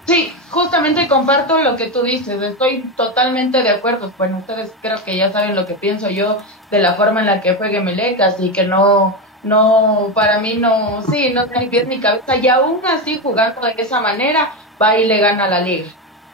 Sí, justamente comparto lo que tú dices, estoy totalmente de acuerdo. Bueno, ustedes creo que ya saben lo que pienso yo de la forma en la que juegue Emelec, así que no, no, para mí no, sí, no tiene pies ni cabeza y aún así jugando de esa manera va y le gana la liga,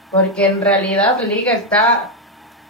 porque en realidad la liga está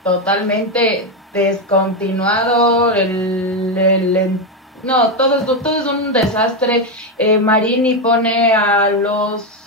totalmente descontinuado, el, no, todo es, todo es un desastre, eh, Marini pone a los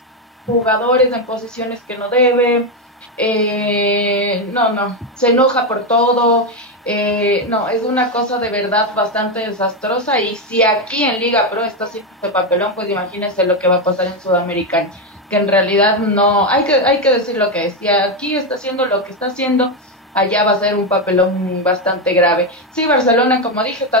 jugadores en posiciones que no debe, eh, no, no, se enoja por todo, eh, no, es una cosa de verdad bastante desastrosa y si aquí en Liga Pro está haciendo este papelón, pues imagínense lo que va a pasar en Sudamericana, que en realidad no, hay que, hay que decir lo que es, si aquí está haciendo lo que está haciendo, allá va a ser un papelón bastante grave. Sí, Barcelona, como dije, está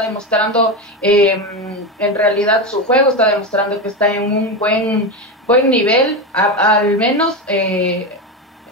demostrando em, en realidad su juego, está demostrando que está en un buen, buen nivel, al menos... Eh,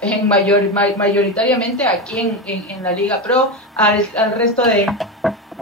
en mayor, mayoritariamente aquí en, en, la Liga Pro, al, al resto de,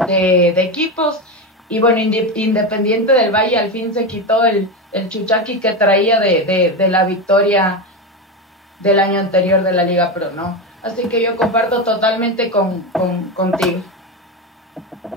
de, equipos. y bueno, Independiente del Valle al fin se quitó el, el chuchaqui que traía de, de, la victoria del año anterior de la Liga Pro, ¿no? Así que yo comparto totalmente con, contigo.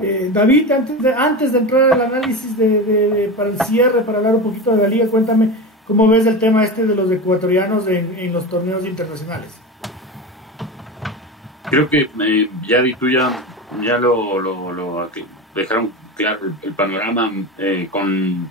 Eh, David, antes de, antes de entrar al análisis de, para el cierre, para hablar un poquito de la liga, cuéntame cómo ves el tema este de los ecuatorianos en, los torneos internacionales. Creo que eh, ya tú ya, ya lo, lo, lo dejaron claro el, panorama eh, con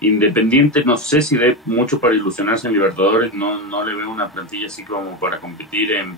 Independiente. No sé si de mucho para ilusionarse en Libertadores. No, no le veo una plantilla así como para competir en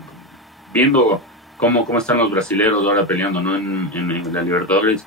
viendo cómo, cómo están los brasileros ahora peleando ¿no? en, la Libertadores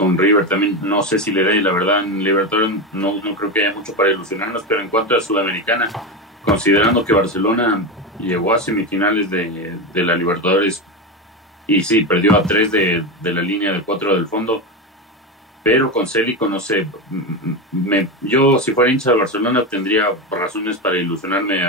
con River también. No sé si le dé, la verdad, en Libertadores no, no creo que haya mucho para ilusionarnos, pero en cuanto a Sudamericana, considerando que Barcelona llegó a semifinales de, de la Libertadores y sí, perdió a tres de, de la línea de cuatro del fondo pero con Célico no sé, me, yo si fuera hincha de Barcelona tendría razones para ilusionarme,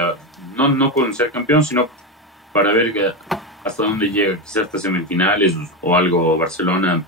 no, no con ser campeón, sino para ver hasta dónde llega, quizás hasta semifinales o algo Barcelona.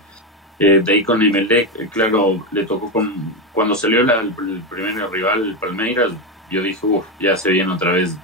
Eh, de ahí con Emelec, eh, claro, le tocó con, cuando salió el primer rival, el Palmeiras, yo dije, uff, ya se viene otra vez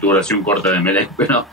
duración corta de Emelec, pero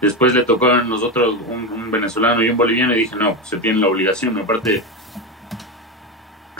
después le tocó a nosotros un, un venezolano y un boliviano y dije, no, se tiene la obligación, aparte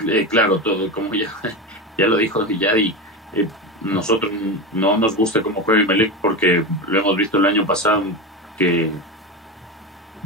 eh, claro, todo, como ya, ya lo dijo Yadi, eh, nosotros no nos gusta cómo juega Melec porque lo hemos visto el año pasado que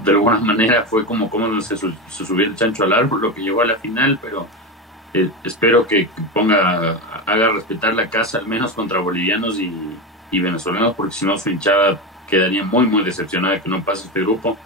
de alguna manera fue como, como se, subió el chancho al árbol, lo que llegó a la final, pero eh, espero que ponga, haga respetar la casa al menos contra bolivianos y, venezolanos, porque si no su hinchada quedaría muy, muy decepcionada de que no pase este grupo.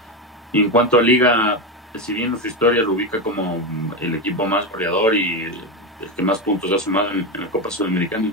Y en cuanto a liga, si bien su historia lo ubica como el equipo más goleador y el que más puntos ha sumado en, la Copa Sudamericana,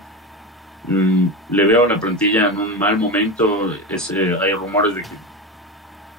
mm, le veo a la plantilla en un mal momento. Eh, hay rumores de que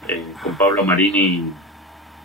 eh, con Pablo Marini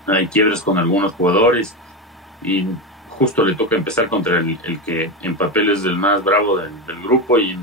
hay quiebres con algunos jugadores y justo le toca empezar contra el, que en papel es el más bravo del, grupo y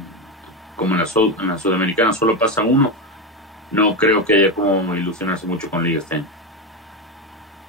como en la, Sudamericana solo pasa uno, no creo que haya como ilusionarse mucho con Liga este.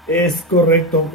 Es correcto.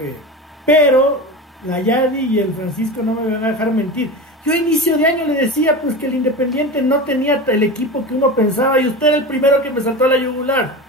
Pero la Yadi y el Francisco no me van a dejar mentir. Yo a inicio de año le decía pues que el Independiente no tenía el equipo que uno pensaba y usted era el primero que me saltó a la yugular.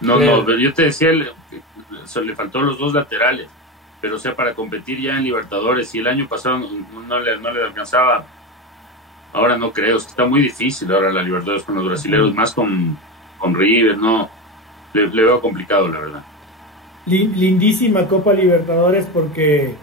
No, no, yo te decía, le, le faltó los dos laterales, pero o sea, para competir ya en Libertadores, y el año pasado no le, no le alcanzaba, ahora no creo, está muy difícil ahora la Libertadores con los brasileños, más con, con River, no, le, veo complicado, la verdad. Lindísima Copa Libertadores porque eh,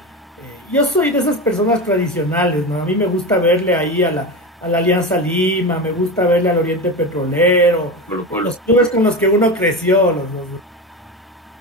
yo soy de esas personas tradicionales, ¿no? A mí me gusta verle ahí a la, a la Alianza Lima, me gusta verle al Oriente Petrolero, los clubes con los que uno creció, los,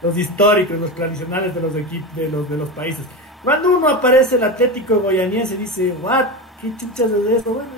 los, históricos, los tradicionales de los equipos, de los, de los países. Cuando uno aparece el Atlético Goianiense dice, what, qué chuchas es eso, bueno,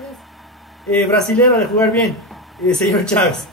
es eh, brasilero de jugar bien, eh, señor Chávez.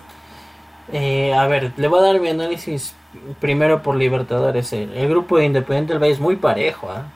Eh, a ver, le voy a dar mi análisis primero por Libertadores. El, grupo de Independiente del Valle es muy parejo. ¿ah?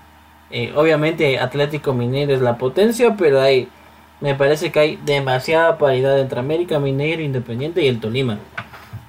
Eh, obviamente Atlético Mineiro es la potencia, pero hay, me parece que hay demasiada paridad entre América Mineiro, Independiente y el Tolima.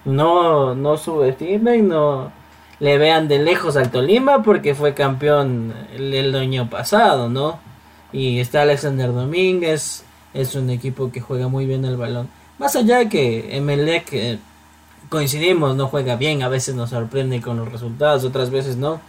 No, no subestimen, no le vean de lejos al Tolima porque fue campeón el, año pasado, ¿no? Y está Alexander Domínguez, es un equipo que juega muy bien el balón. Más allá de que Emelec eh, coincidimos, no juega bien, a veces nos sorprende con los resultados, otras veces no.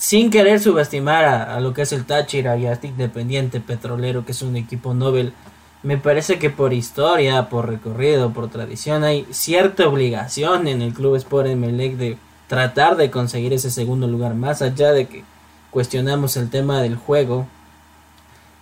Sin querer subestimar a, lo que es el Táchira y a este Independiente Petrolero, que es un equipo Nobel, me parece que por historia, por recorrido, por tradición, hay cierta obligación en el Club Sport Emelec de tratar de conseguir ese segundo lugar, más allá de que cuestionamos el tema del juego.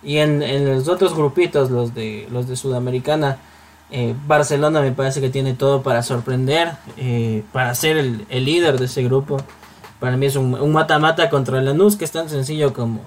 Y en, en los otros grupitos, los de, los de Sudamericana, eh, Barcelona me parece que tiene todo para sorprender, eh, para ser el, líder de ese grupo. Para mí es un mata-mata contra Lanús que es tan sencillo como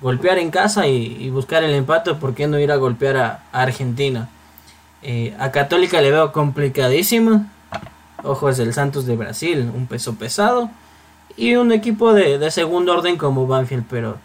golpear en casa y, buscar el empate. ¿Por qué no ir a golpear a, Argentina? Eh, a Católica le veo complicadísimo. Ojo, es el Santos de Brasil, un peso pesado. Y un equipo de, de segundo orden como Banfield, pero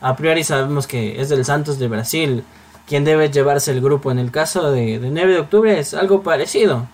a priori sabemos que es del Santos de Brasil quien debe llevarse el grupo. En el caso de, 9 de octubre es algo parecido.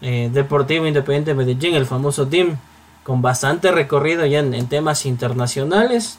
Eh, Deportivo Independiente Medellín, el famoso team, con bastante recorrido ya en, temas internacionales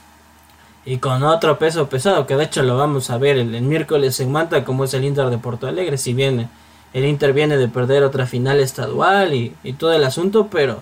y con otro peso pesado, que de hecho lo vamos a ver el, miércoles en Manta, como es el Inter de Porto Alegre, si bien el Inter viene de perder otra final estadual y, todo el asunto, pero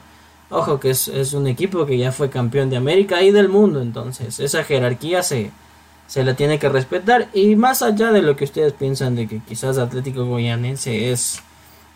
ojo que es, es, un equipo que ya fue campeón de América y del mundo, entonces esa jerarquía se, se la tiene que respetar y más allá de lo que ustedes piensan de que quizás Atlético Goyanense es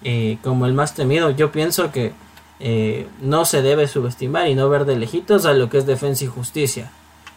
eh, como el más temido, yo pienso que eh, no se debe subestimar y no ver de lejitos a lo que es defensa y justicia.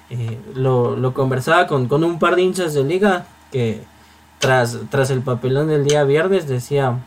Eh, lo, conversaba con, con, un par de hinchas de liga que tras, tras el papelón del día viernes decía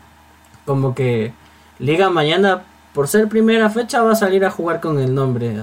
como que liga mañana por ser primera fecha va a salir a jugar con el nombre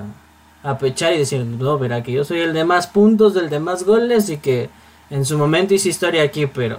a, a pechar y decir no verá que yo soy el de más puntos del de más goles y que en su momento hice historia aquí pero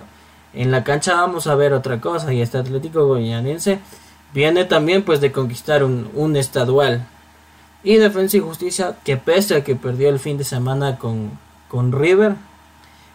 en la cancha vamos a ver otra cosa y este Atlético Goyanense viene también pues de conquistar un, un estadual. Y Defensa y Justicia, que pese a que perdió el fin de semana con, con River,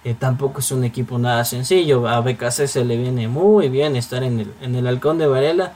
eh, tampoco es un equipo nada sencillo. A BKC se le viene muy bien estar en el, en el Halcón de Varela.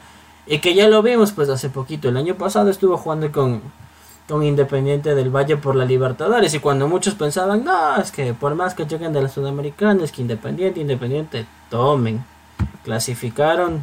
Y que ya lo vimos pues hace poquito. El año pasado estuvo jugando con, con Independiente del Valle por la Libertadores. Y cuando muchos pensaban, no, es que por más que lleguen de la Sudamericana, que Independiente, Independiente, tomen. Clasificaron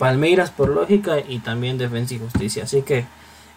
Palmeiras por lógica y también Defensa y Justicia. Así que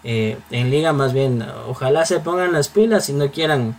eh, en liga más bien ojalá se pongan las pilas y no quieran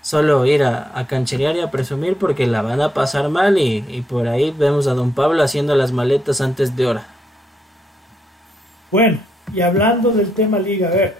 solo ir a, cancherear y a presumir porque la van a pasar mal y, por ahí vemos a don Pablo haciendo las maletas antes de hora. Bueno, y hablando del tema liga, a ver,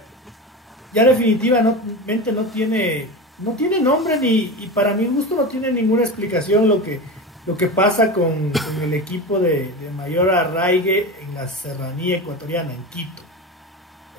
ya definitivamente no tiene, no tiene nombre ni, y para mi gusto no tiene ninguna explicación lo que lo que pasa con, el equipo de, mayor arraigue en la serranía ecuatoriana, en Quito.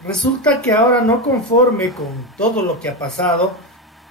Resulta que ahora no conforme con todo lo que ha pasado,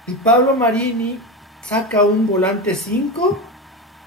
el Pablo Marini saca un volante 5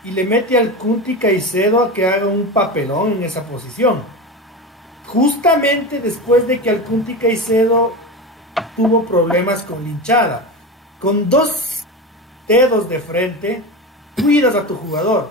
y le mete al Cunti Caicedo a que haga un papelón en esa posición. Justamente después de que al Cunti Caicedo tuvo problemas con linchada. Con dos dedos de frente, cuidas a tu jugador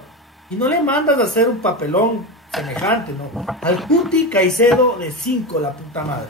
y no le mandas a hacer un papelón semejante, ¿no? Al Puti Caicedo de 5, la puta madre.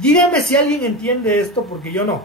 Dígame si alguien entiende esto, porque yo no.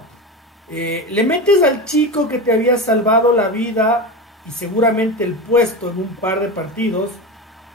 Eh, le metes al chico que te había salvado la vida y seguramente el puesto en un par de partidos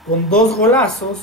con dos golazos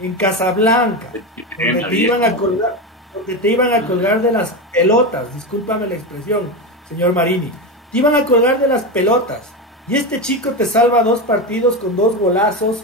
en Casablanca, donde te iban a colgar, donde te iban a colgar de las pelotas, discúlpame la expresión, señor Marini, te iban a colgar de las pelotas y este chico te salva dos partidos con dos golazos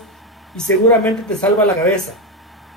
y seguramente te salva la cabeza.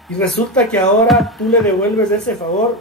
Y resulta que ahora tú le devuelves ese favor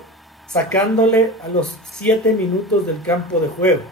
sacándole a los siete minutos del campo de juego.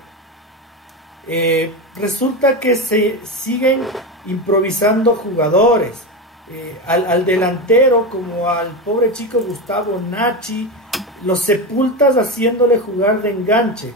Eh, resulta que se siguen improvisando jugadores. Eh, al, al, delantero, como al pobre chico Gustavo Nachi, los sepultas haciéndole jugar de enganche.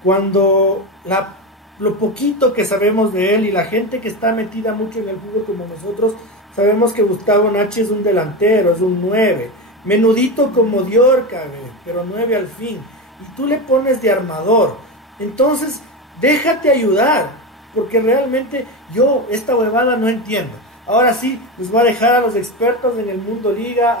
Cuando la lo poquito que sabemos de él y la gente que está metida mucho en el fútbol como nosotros, sabemos que Gustavo Nachi es un delantero, es un 9, menudito como Diorca, pero 9 al fin, y tú le pones de armador. Entonces, déjate ayudar, porque realmente yo esta huevada no entiendo. Ahora sí, les voy a dejar a los expertos en el mundo liga,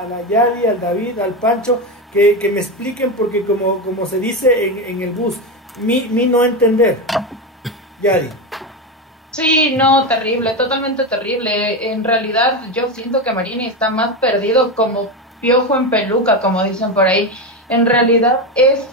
a la Yadi, al David, al Pancho, que, me expliquen, porque como, como se dice en, en el bus, mi, mi no entender. Yadi. Sí, no, terrible, totalmente terrible. En realidad yo siento que Marini está más perdido como piojo en peluca, como dicen por ahí. En realidad es,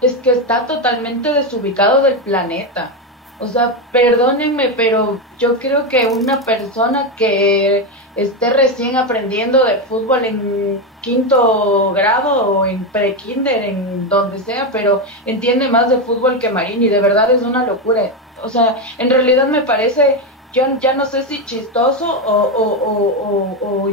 es que está totalmente desubicado del planeta. O sea, perdónenme, pero yo creo que una persona que esté recién aprendiendo de fútbol en quinto grado o en pre-kinder, en donde sea, pero entiende más de fútbol que Marini, de verdad es una locura o sea, en realidad me parece, yo ya no sé si chistoso o, o, o, o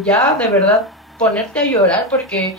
ya de verdad ponerte a llorar porque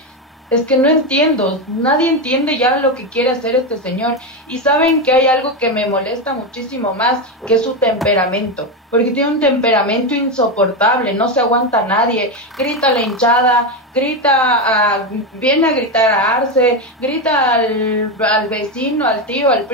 es que no entiendo, nadie entiende ya lo que quiere hacer este señor. Y saben que hay algo que me molesta muchísimo más, que es su temperamento, porque tiene un temperamento insoportable, no se aguanta nadie, grita la hinchada, grita, a, viene a gritar a Arce, grita al, al vecino, al tío, al,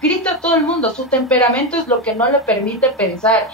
grita a todo el mundo, su temperamento es lo que no le permite pensar.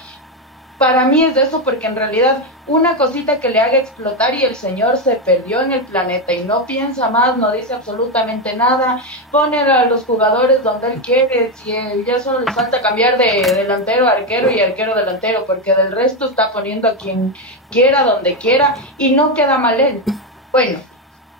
Para mí es eso porque en realidad una cosita que le haga explotar y el señor se perdió en el planeta y no piensa más, no dice absolutamente nada, pone a los jugadores donde él quiere, si ya solo le falta cambiar de delantero a arquero y arquero delantero, porque del resto está poniendo a quien quiera, donde quiera y no queda mal él. Bueno,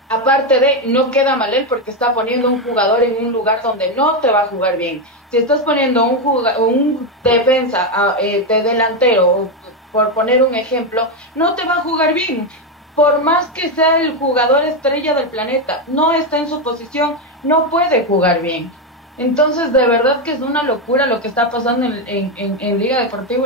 aparte de, no queda mal él porque está poniendo un jugador en un lugar donde no te va a jugar bien si estás poniendo un, un defensa eh, de delantero, por poner un ejemplo, no te va a jugar bien. Por más que sea el jugador estrella del planeta, no está en su posición, no puede jugar bien. Entonces, de verdad que es una locura lo que está pasando en, Liga Deportiva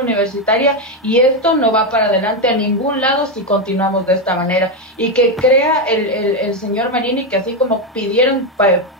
Universitaria y esto no va para adelante a ningún lado si continuamos de esta manera. Y que crea el, el señor Marini que así como pidieron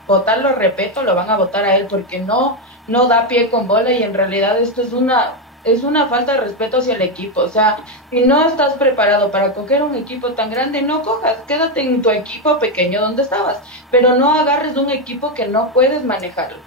votarlo, repito, lo van a votar a él porque no no da pie con bola y en realidad esto es una es una falta de respeto hacia el equipo. O sea, si no estás preparado para coger un equipo tan grande, no cojas, quédate en tu equipo pequeño donde estabas, pero no agarres un equipo que no puedes manejarlo.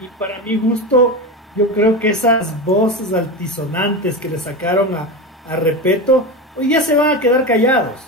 Y para mi gusto, yo creo que esas voces altisonantes que le sacaron a, a Repeto, hoy ya se van a quedar callados,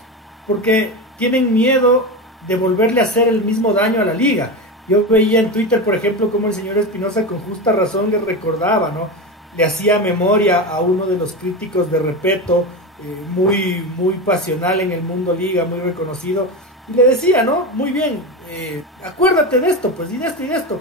porque tienen miedo de volverle a hacer el mismo daño a la liga. Yo veía en Twitter, por ejemplo, como el señor Espinosa con justa razón le recordaba, ¿no? Le hacía memoria a uno de los críticos de Repeto, eh, muy, muy pasional en el mundo liga, muy reconocido, y le decía, ¿no? Muy bien, eh, acuérdate de esto, pues, y de esto y de esto.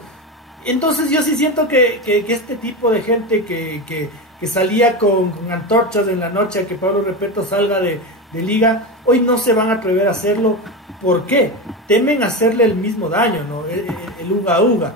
Entonces yo sí siento que, que, este tipo de gente que, que, salía con, con, antorchas en la noche a que Pablo Repeto salga de, de liga, hoy no se van a atrever a hacerlo. ¿Por qué? Temen hacerle el mismo daño, ¿no? El, el, uga uga.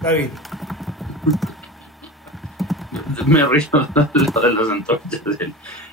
David. Me río de las antorchas.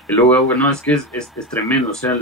El, uga uga, no, es que es, es, tremendo. O sea,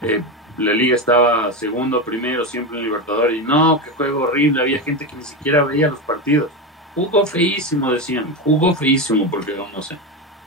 eh, la liga estaba segundo, primero, siempre en Libertadores. Y no, qué juego horrible. Había gente que ni siquiera veía los partidos. Jugó feísimo, decían. Jugó feísimo, porque no sé.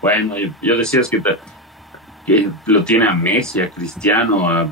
Bueno, yo, yo decía es que lo tiene a Messi, a Cristiano, a,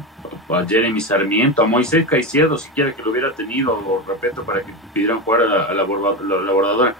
Jeremy Sarmiento, a Moisés Caicedo, si quiere que lo hubiera tenido, o respeto para que pidieran jugar a la, bordadora.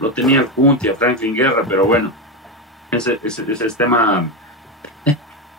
Lo tenía el Junti, a Franklin Guerra, pero bueno, ese, es tema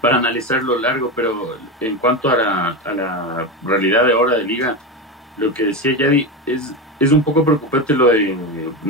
para analizarlo largo, pero en cuanto a la, a la realidad de ahora de liga, lo que decía Yadi es, es un poco preocupante lo de,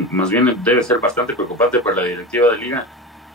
más bien debe ser bastante preocupante para la directiva de liga,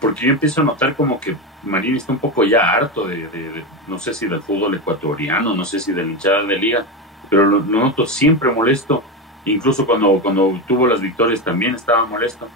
porque yo empiezo a notar como que Marín está un poco ya harto de, no sé si del fútbol ecuatoriano, no sé si de la hinchada de liga, pero lo, noto siempre molesto, incluso cuando, cuando tuvo las victorias también estaba molesto.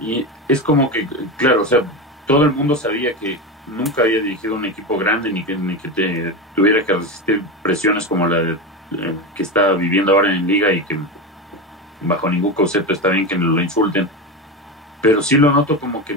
Y es como que, claro, o sea, todo el mundo sabía que nunca había dirigido un equipo grande ni que, ni que te, tuviera que resistir presiones como la de, eh, que está viviendo ahora en liga y que bajo ningún concepto está bien que lo insulten. Pero sí lo noto como que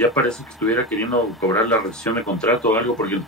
ya parece que estuviera queriendo cobrar la rescisión de contrato o algo, porque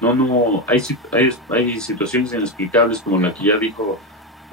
no, no, hay, hay, hay situaciones inexplicables como la que ya dijo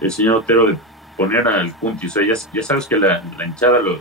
el señor Otero de poner al Punti, o sea, ya, sabes que la, hinchada lo,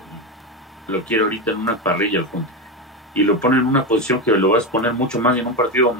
lo quiere ahorita en una parrilla al Punti, y lo pone en una posición que lo vas a poner mucho más en un partido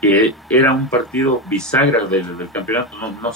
que era un partido bisagra del, del campeonato, no, no,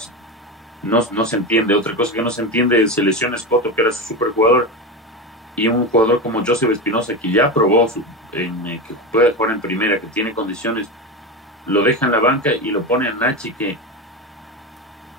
no, no, se entiende, otra cosa que no se entiende es selecciones Foto, que era su superjugador, y un jugador como Joseph Espinosa que ya probó en, eh, que puede jugar en primera, que tiene condiciones, lo deja en la banca y lo pone a Nachi que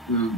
mm,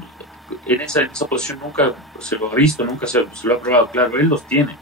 en esa, esa posición nunca se lo ha visto, nunca se, lo ha probado, claro, él los tiene,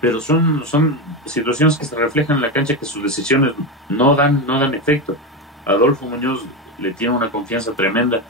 pero son, son situaciones que se reflejan en la cancha que sus decisiones no dan, no dan efecto. Adolfo Muñoz le tiene una confianza tremenda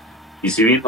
y si bien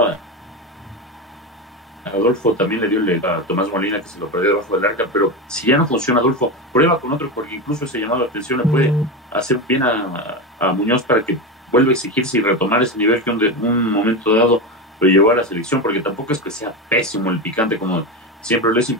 Adolfo también le dio a Tomás Molina que se lo perdió debajo del arca, pero si ya no funciona Adolfo, prueba con otro porque incluso ese llamado de atención le puede hacer bien a, Muñoz para que vuelva a exigirse y retomar ese nivel que un, un momento dado lo llevó a la selección, porque tampoco es que sea pésimo el picante como siempre lo es,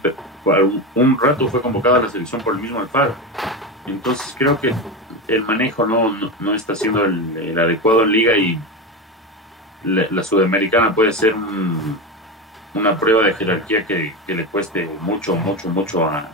un rato fue convocado a la selección por el mismo Alfaro. Entonces creo que el manejo no, no, está siendo el, adecuado en liga y la sudamericana puede ser un una prueba de jerarquía que, le cueste mucho, mucho, mucho a,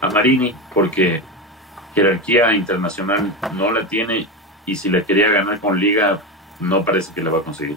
a, Marini, porque jerarquía internacional no la tiene y si la quería ganar con liga, no parece que la va a conseguir.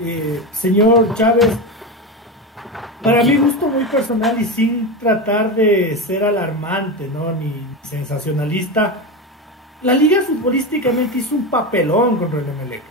Eh, señor Chávez, Para mi gusto muy personal y sin tratar de ser alarmante, ¿no? Ni sensacionalista, la liga futbolísticamente hizo un papelón contra el Emelec.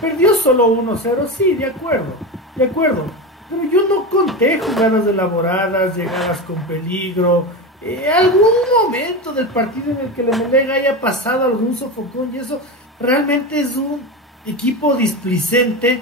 Perdió solo 1-0, sí, de acuerdo, de acuerdo. Pero yo no conté jugadas elaboradas, llegadas con peligro, eh, algún momento del partido en el que el Emelec haya pasado algún sofocón y eso realmente es un equipo displicente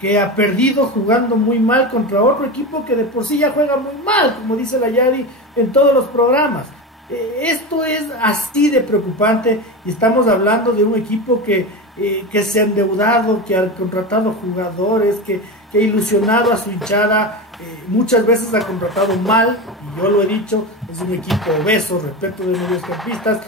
que ha perdido jugando muy mal contra otro equipo que de por sí ya juega muy mal, como dice la Yari en todos los programas. Eh, esto es así de preocupante y estamos hablando de un equipo que, eh, que se ha endeudado, que ha contratado jugadores, que, que ha ilusionado a su hinchada, eh, muchas veces ha contratado mal, y yo lo he dicho, es un equipo obeso, repleto de mediocampistas,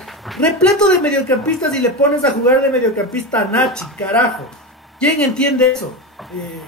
repleto de mediocampistas y le pones a jugar de mediocampista a Nachi, carajo. ¿Quién entiende eso? Eh,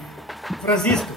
Francisco.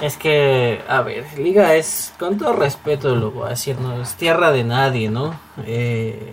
Es que, a ver, Liga es, con todo respeto lo voy a decir, no es tierra de nadie, ¿no? Eh,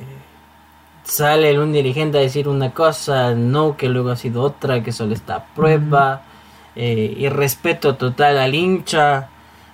sale un dirigente a decir una cosa, no, que luego ha sido otra, que solo está a prueba, eh, y respeto total al hincha,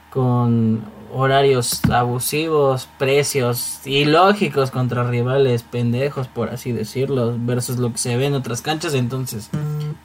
con horarios abusivos, precios ilógicos contra rivales pendejos, por así decirlo, versus lo que se ve en otras canchas, entonces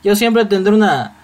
yo siempre tendré una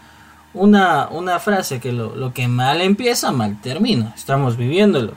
una, una frase que lo, lo, que mal empieza, mal termina. Estamos viviéndolo.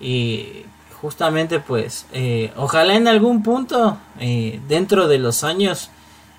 Y justamente pues, eh, ojalá en algún punto, eh, dentro de los años,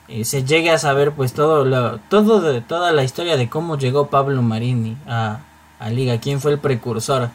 eh, se llegue a saber pues todo lo, todo de, toda la historia de cómo llegó Pablo Marini a, a Liga, quién fue el precursor.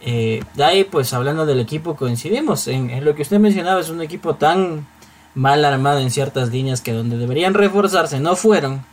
de ahí pues hablando del equipo coincidimos en, en lo que usted mencionaba, es un equipo tan mal armado en ciertas líneas que donde deberían reforzarse no fueron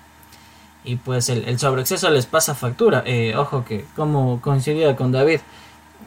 y pues el, el sobreexceso les pasa factura. Eh, ojo que como coincidía con David,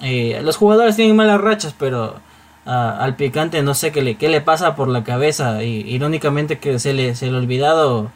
eh, los jugadores tienen malas rachas, pero al picante no sé qué le, qué le pasa por la cabeza. Y irónicamente que se le, se le ha olvidado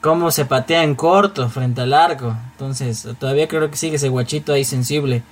cómo se patea en corto frente al arco. Entonces todavía creo que sigue ese guachito ahí sensible.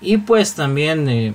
Y pues también, eh,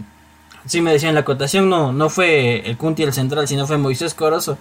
sí me decían la acotación, no, no fue el Cunti el central, sino fue Moisés Corozo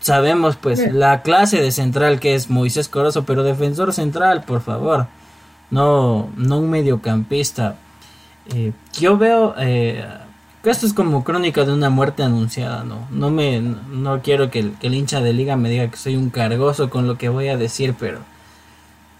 sabemos pues la clase de central que es Moisés Corozo, pero defensor central, por favor. No, no un mediocampista. Eh, yo veo eh, esto es como crónica de una muerte anunciada, ¿no? No me no quiero que el, que el hincha de liga me diga que soy un cargoso con lo que voy a decir, pero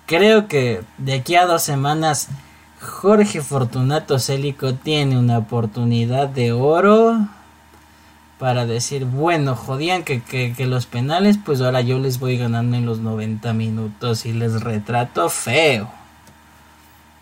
creo que de aquí a dos semanas Jorge Fortunato Célico tiene una oportunidad de oro para decir, bueno, jodían que, que, los penales, pues ahora yo les voy ganando en los 90 minutos y les retrato feo.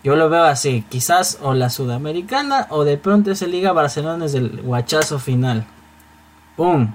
Yo lo veo así, quizás o la sudamericana o de pronto ese Liga Barcelona es el guachazo final. ¡Pum!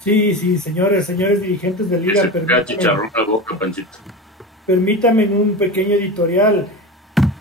Sí, sí, señores, señores dirigentes de Liga. Permítame, boca, permítame un pequeño editorial.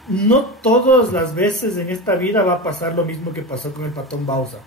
No todas las veces en esta vida va a pasar lo mismo que pasó con el patón Bausa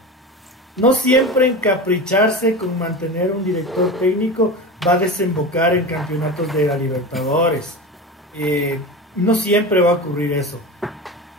no siempre encapricharse con mantener un director técnico va a desembocar en campeonatos de la Libertadores. Eh, no siempre va a ocurrir eso.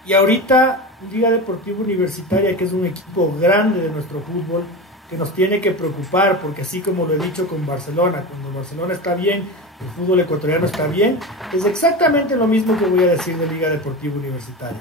Y ahorita Liga Deportiva Universitaria, que es un equipo grande de nuestro fútbol, que nos tiene que preocupar, porque así como lo he dicho con Barcelona, cuando Barcelona está bien, el fútbol ecuatoriano está bien, es exactamente lo mismo que voy a decir de Liga Deportiva Universitaria.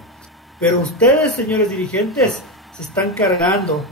Pero ustedes, señores dirigentes, se están cargando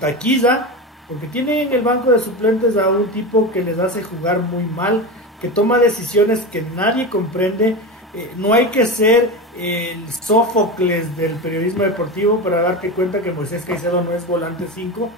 taquiza, porque tienen en el banco de suplentes a un tipo que les hace jugar muy mal, que toma decisiones que nadie comprende. Eh, no hay que ser el Sófocles del periodismo deportivo para darte cuenta que Moisés Caicedo no es volante 5.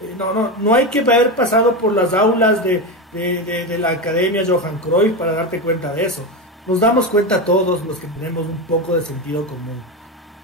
Eh, no, no, no hay que haber pasado por las aulas de, de, la Academia Johan Cruyff para darte cuenta de eso. Nos damos cuenta todos los que tenemos un poco de sentido común.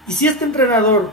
Y si este entrenador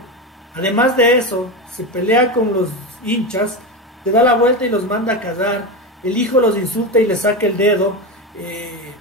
Además de eso, se pelea con los hinchas, te da la vuelta y los manda a casar, el hijo los insulta y le saca el dedo. Eh,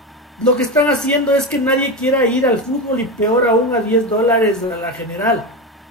lo que están haciendo es que nadie quiera ir al fútbol y peor aún a 10 dólares a la general,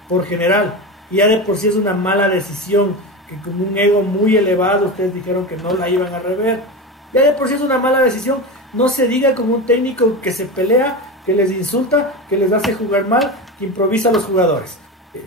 por general. Y ya de por sí es una mala decisión, que con un ego muy elevado ustedes dijeron que no la iban a rever. Ya de por sí es una mala decisión, no se diga como un técnico que se pelea, que les insulta, que les hace jugar mal, que improvisa a los jugadores.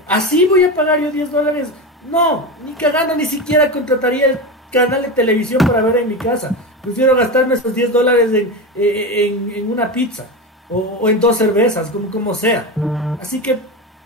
¿Así voy a pagar yo 10 dólares? No, ni cagando, ni siquiera contrataría el canal de televisión para ver en mi casa. Prefiero gastarme esos 10 dólares en, una pizza. o, en dos cervezas, como, como sea. Así que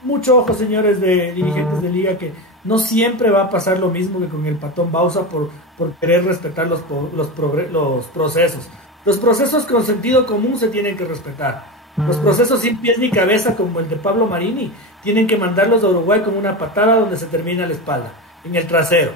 mucho ojo, señores de dirigentes de liga, que no siempre va a pasar lo mismo que con el patón Bausa por, por querer respetar los, los, los procesos. Los procesos con sentido común se tienen que respetar. Los procesos sin pies ni cabeza, como el de Pablo Marini, tienen que mandarlos a Uruguay con una patada donde se termina la espalda, en el trasero,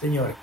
señores.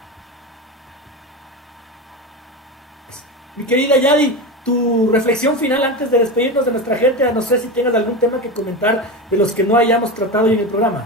Mi querida Yadi, tu reflexión final antes de despedirnos de nuestra gente, no sé si tengas algún tema que comentar de los que no hayamos tratado hoy en el programa.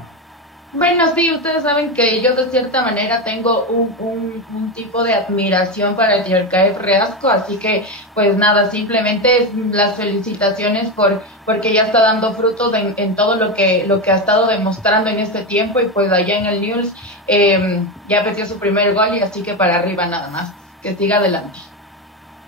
Bueno, sí, ustedes saben que yo de cierta manera tengo un, un, tipo de admiración para el Yerkaev Reasco, así que pues nada, simplemente las felicitaciones por porque ya está dando frutos en, todo lo que lo que ha estado demostrando en este tiempo y pues allá en el News em, ya metió su primer gol y así que para arriba nada más, que siga adelante.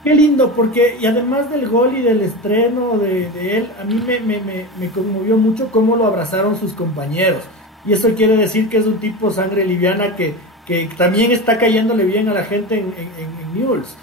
Qué lindo, porque y además del gol y del estreno de, él, a mí me, conmovió mucho cómo lo abrazaron sus compañeros y eso quiere decir que es un tipo sangre liviana que, también está cayéndole bien a la gente en, en, Newell's.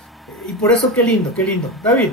Y por eso qué lindo, qué lindo. David.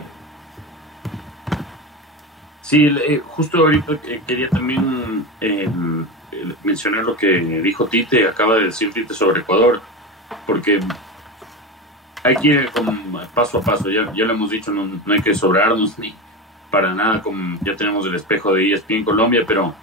Sí, eh, justo ahorita quería también eh, mencionar lo que dijo Tite, acaba de decir Tite sobre Ecuador, porque hay que ir paso a paso, ya, ya lo hemos dicho, no, no hay que sobrarnos ni para nada, como ya tenemos el espejo de ESPN Colombia, pero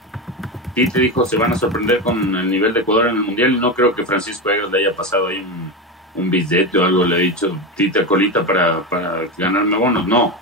Tite dijo se van a sorprender con el nivel de Ecuador en el Mundial. No creo que Francisco Egas le haya pasado ahí un, un billete o algo, le ha dicho Tite a Colita para, para ganarme bonos. No,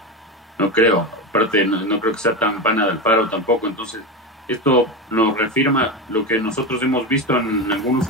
no creo. Aparte, no, creo que sea tan pana del paro tampoco. Entonces, esto nos reafirma lo que nosotros hemos visto en algunos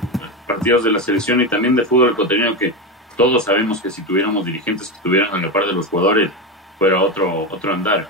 partidos de la selección y también de fútbol ecuatoriano, que todos sabemos que si tuviéramos dirigentes que estuvieran a la par de los jugadores, fuera otro, otro andar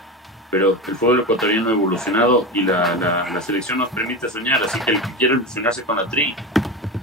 pero el fútbol ecuatoriano ha evolucionado y la, la, selección nos permite soñar, así que el que quiera ilusionarse con la tri,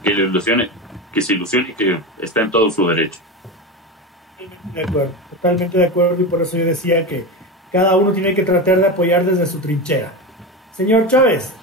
que ilusione, que se ilusione y que está en todo su derecho. De acuerdo, totalmente de acuerdo y por eso yo decía que cada uno tiene que tratar de apoyar desde su trinchera. Señor Chávez.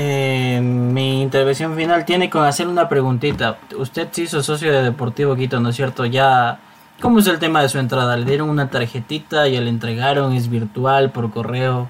Eh, mi intervención final tiene con hacer una preguntita. Usted se hizo socio de Deportivo Quito, ¿no es cierto? Ya ¿Cómo es el tema de su entrada? ¿Le dieron una tarjetita y le entregaron? ¿Es virtual, por correo?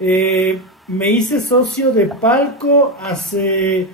Eh, me hice socio de Palco hace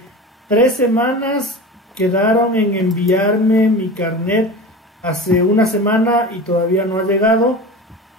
tres semanas. Quedaron en enviarme mi carnet hace una semana y todavía no ha llegado.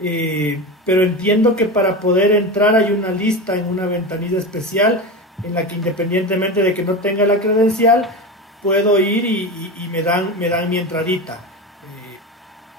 Eh, pero entiendo que para poder entrar hay una lista en una ventanilla especial en la que independientemente de que no tenga la credencial, puedo ir y, me, dan, me dan mi entradita.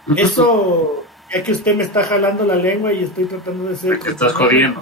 Eh, eso, ya que usted me está jalando la lengua y estoy tratando de ser... Que estás jodiendo.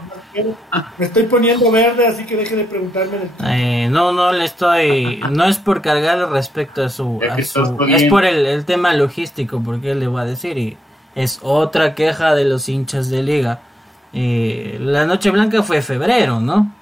Me estoy poniendo verde, así que deje de preguntarme. Eh, no, no le estoy... No es por cargar respecto a su... es por el, el, tema logístico, porque le voy a decir, y es otra queja de los hinchas de liga. Eh, la Noche Blanca fue febrero, ¿no?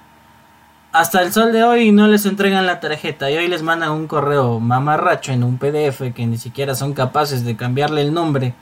hasta el sol de hoy no les entregan la tarjeta y hoy les mandan un correo mamarracho en un PDF que ni siquiera son capaces de cambiarle el nombre,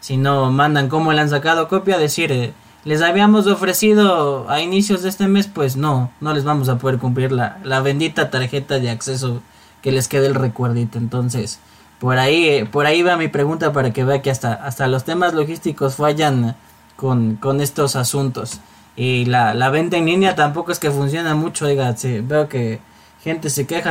sino mandan como le han sacado copia, decir, eh, les habíamos ofrecido a inicios de este mes, pues no, no les vamos a poder cumplir la, bendita tarjeta de acceso que les quede el recuerdito. Entonces, por ahí, eh, por ahí va mi pregunta para que vea que hasta, hasta los temas logísticos fallan con, con estos asuntos. Y la, la venta en línea tampoco es que funciona mucho, oiga, veo que gente se queja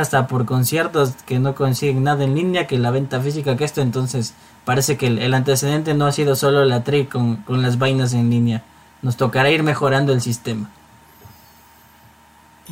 hasta por conciertos que no consiguen nada en línea que la venta física que esto, entonces parece que el, antecedente no ha sido solo la tri con, con, las vainas en línea. Nos tocará ir mejorando el sistema.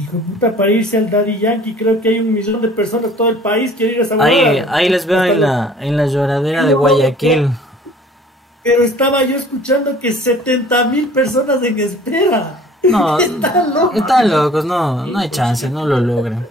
Hijo de puta, para irse al Daddy Yankee, creo que hay un millón de personas todo el país que ir a esa Ahí, ahí les veo en la, en la lloradera de Guayaquil. Pero estaba yo escuchando que 70 mil personas en espera. No, están locos. Están locos, no, no hay chance, no lo logran.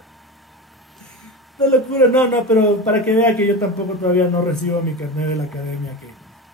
No locura, no, no, pero para que vea que yo tampoco todavía no recibo mi carnet de la academia, que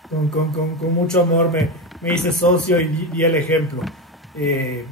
con, con, con, con mucho amor me, me, hice socio y di, el ejemplo. Eh,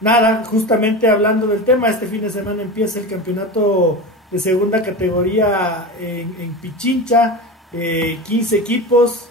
nada, justamente hablando del tema, este fin de semana empieza el campeonato de segunda categoría en, Pichincha, eh, 15 equipos,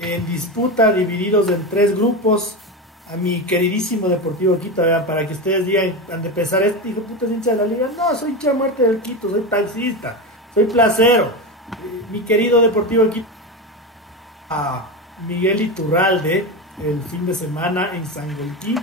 en disputa, divididos en tres grupos, a mi queridísimo Deportivo Quito, para que ustedes digan, de pensar, este hijo puta es hincha de la liga, no, soy hincha muerte del Quito, soy taxista, soy placero, eh, mi querido Deportivo Quito, a Miguel Iturralde, el fin de semana en Sangolquí.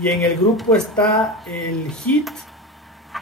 Y en el grupo está el Hit,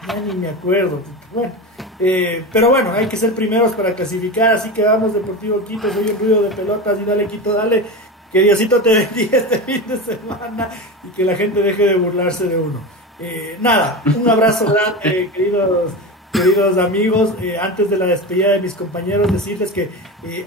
ya ni me acuerdo. Bueno, eh, pero bueno, hay que ser primeros para clasificar, así que vamos Deportivo Quito, soy un ruido de pelotas y dale Quito, dale. Que Diosito te bendiga este fin de semana y que la gente deje de burlarse de uno. Eh, nada, un abrazo grande, queridos queridos amigos, eh, antes de la despedida de mis compañeros, decirles que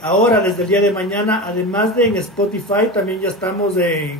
ahora, desde el día de mañana, además de en Spotify, también ya estamos en,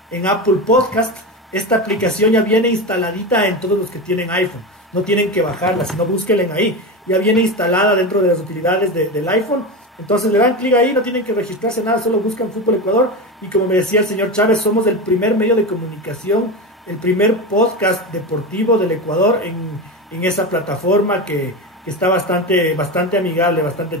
en Apple Podcast. Esta aplicación ya viene instaladita en todos los que tienen iPhone. No tienen que bajarla, sino búsquenla ahí. Ya viene instalada dentro de las utilidades del iPhone. Entonces le dan clic ahí, no tienen que registrarse nada, solo buscan Fútbol Ecuador. Y como me decía el señor Chávez, somos el primer medio de comunicación, el primer podcast deportivo del Ecuador en, en esa plataforma que, que está bastante, bastante amigable, bastante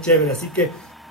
chévere. Así que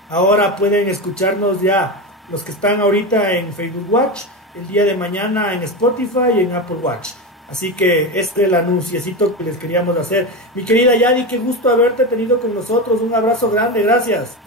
ahora pueden escucharnos ya los que están ahorita en Facebook Watch el día de mañana en Spotify y en Apple Watch. Así que este es el anunciecito que les queríamos hacer. Mi querida Yadi, qué gusto haberte tenido con nosotros. Un abrazo grande, gracias.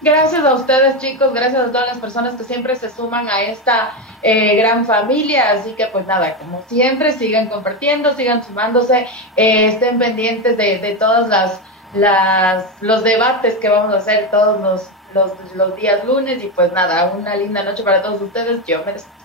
Gracias a ustedes chicos, gracias a todas las personas que siempre se suman a esta eh, gran familia. Así que pues nada, como siempre, sigan compartiendo, sigan sumándose, eh, estén pendientes de, de todas las, las los debates que vamos a hacer todos los, los, los días lunes. Y pues nada, una linda noche para todos ustedes. Yo me despido.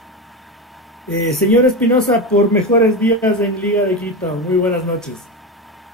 Eh, señor Espinosa, por mejores días en Liga de Quito. Muy buenas noches.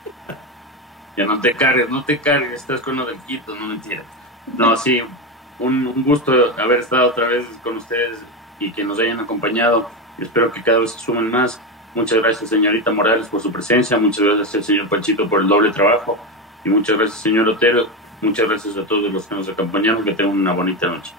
Ya no te cargues, no te cargues, estás con lo del Quito, no mentira. No, sí, un, gusto haber estado otra vez con ustedes y que nos hayan acompañado. espero que cada vez se sumen más. Muchas gracias, señorita Morales, por su presencia. Muchas gracias señor Panchito por el doble trabajo. Y muchas gracias, señor Otero. Muchas gracias a todos los que nos acompañaron. Que tengan una bonita noche.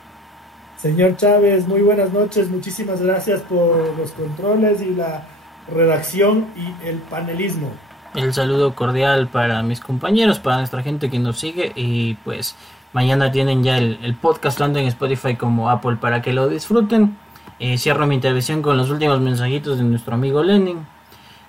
Señor Chávez, muy buenas noches. Muchísimas gracias por los controles y la redacción y el panelismo. El saludo cordial para mis compañeros, para nuestra gente que nos sigue y pues mañana tienen ya el, podcast tanto en Spotify como Apple para que lo disfruten. Eh, cierro mi intervención con los últimos mensajitos de nuestro amigo Lenin.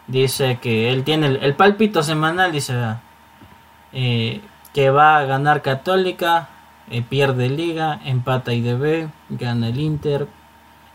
Dice que él tiene el, palpito semanal, dice eh, que va a ganar Católica, eh, pierde Liga, empata IDB, gana el Inter,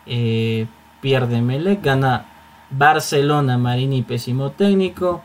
eh, pierde Melec, gana Barcelona, Marini pésimo técnico,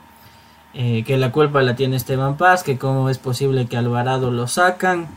eh, que la culpa la tiene Esteban Paz, que cómo es posible que Alvarado lo sacan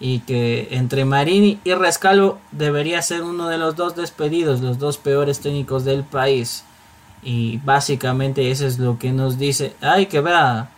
y que entre Marini y Rescalvo debería ser uno de los dos despedidos, los dos peores técnicos del país. Y básicamente eso es lo que nos dice. Ay, que vea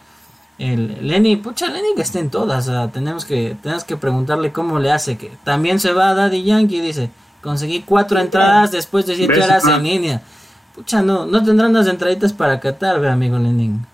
el Lenny, pucha, Lenny que está en todas. tenemos que tenemos que preguntarle cómo le hace. Que también se va a Daddy Yankee, dice. Conseguí cuatro entradas después de siete horas en línea. Pucha, no, no tendrán las entraditas para Qatar, ve amigo Lenin.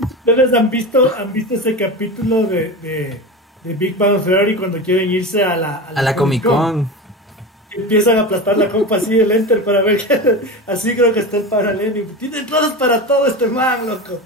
¿Ustedes han visto, han visto ese capítulo de, de, de Big Bang Theory cuando quieren irse a la, a la, Comic Con? Empiezan a aplastar la copa así el enter para ver que así creo que está el para Lenin. Tiene entradas para todo este man, loco.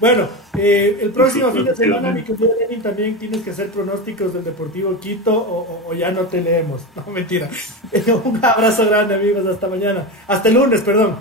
Bueno, eh, el próximo fin de semana, mi querido Lenin, también tienes que hacer pronósticos del Deportivo Quito o, ya no te leemos. No, mentira. Un abrazo grande, amigos. Hasta mañana. Hasta el lunes, perdón.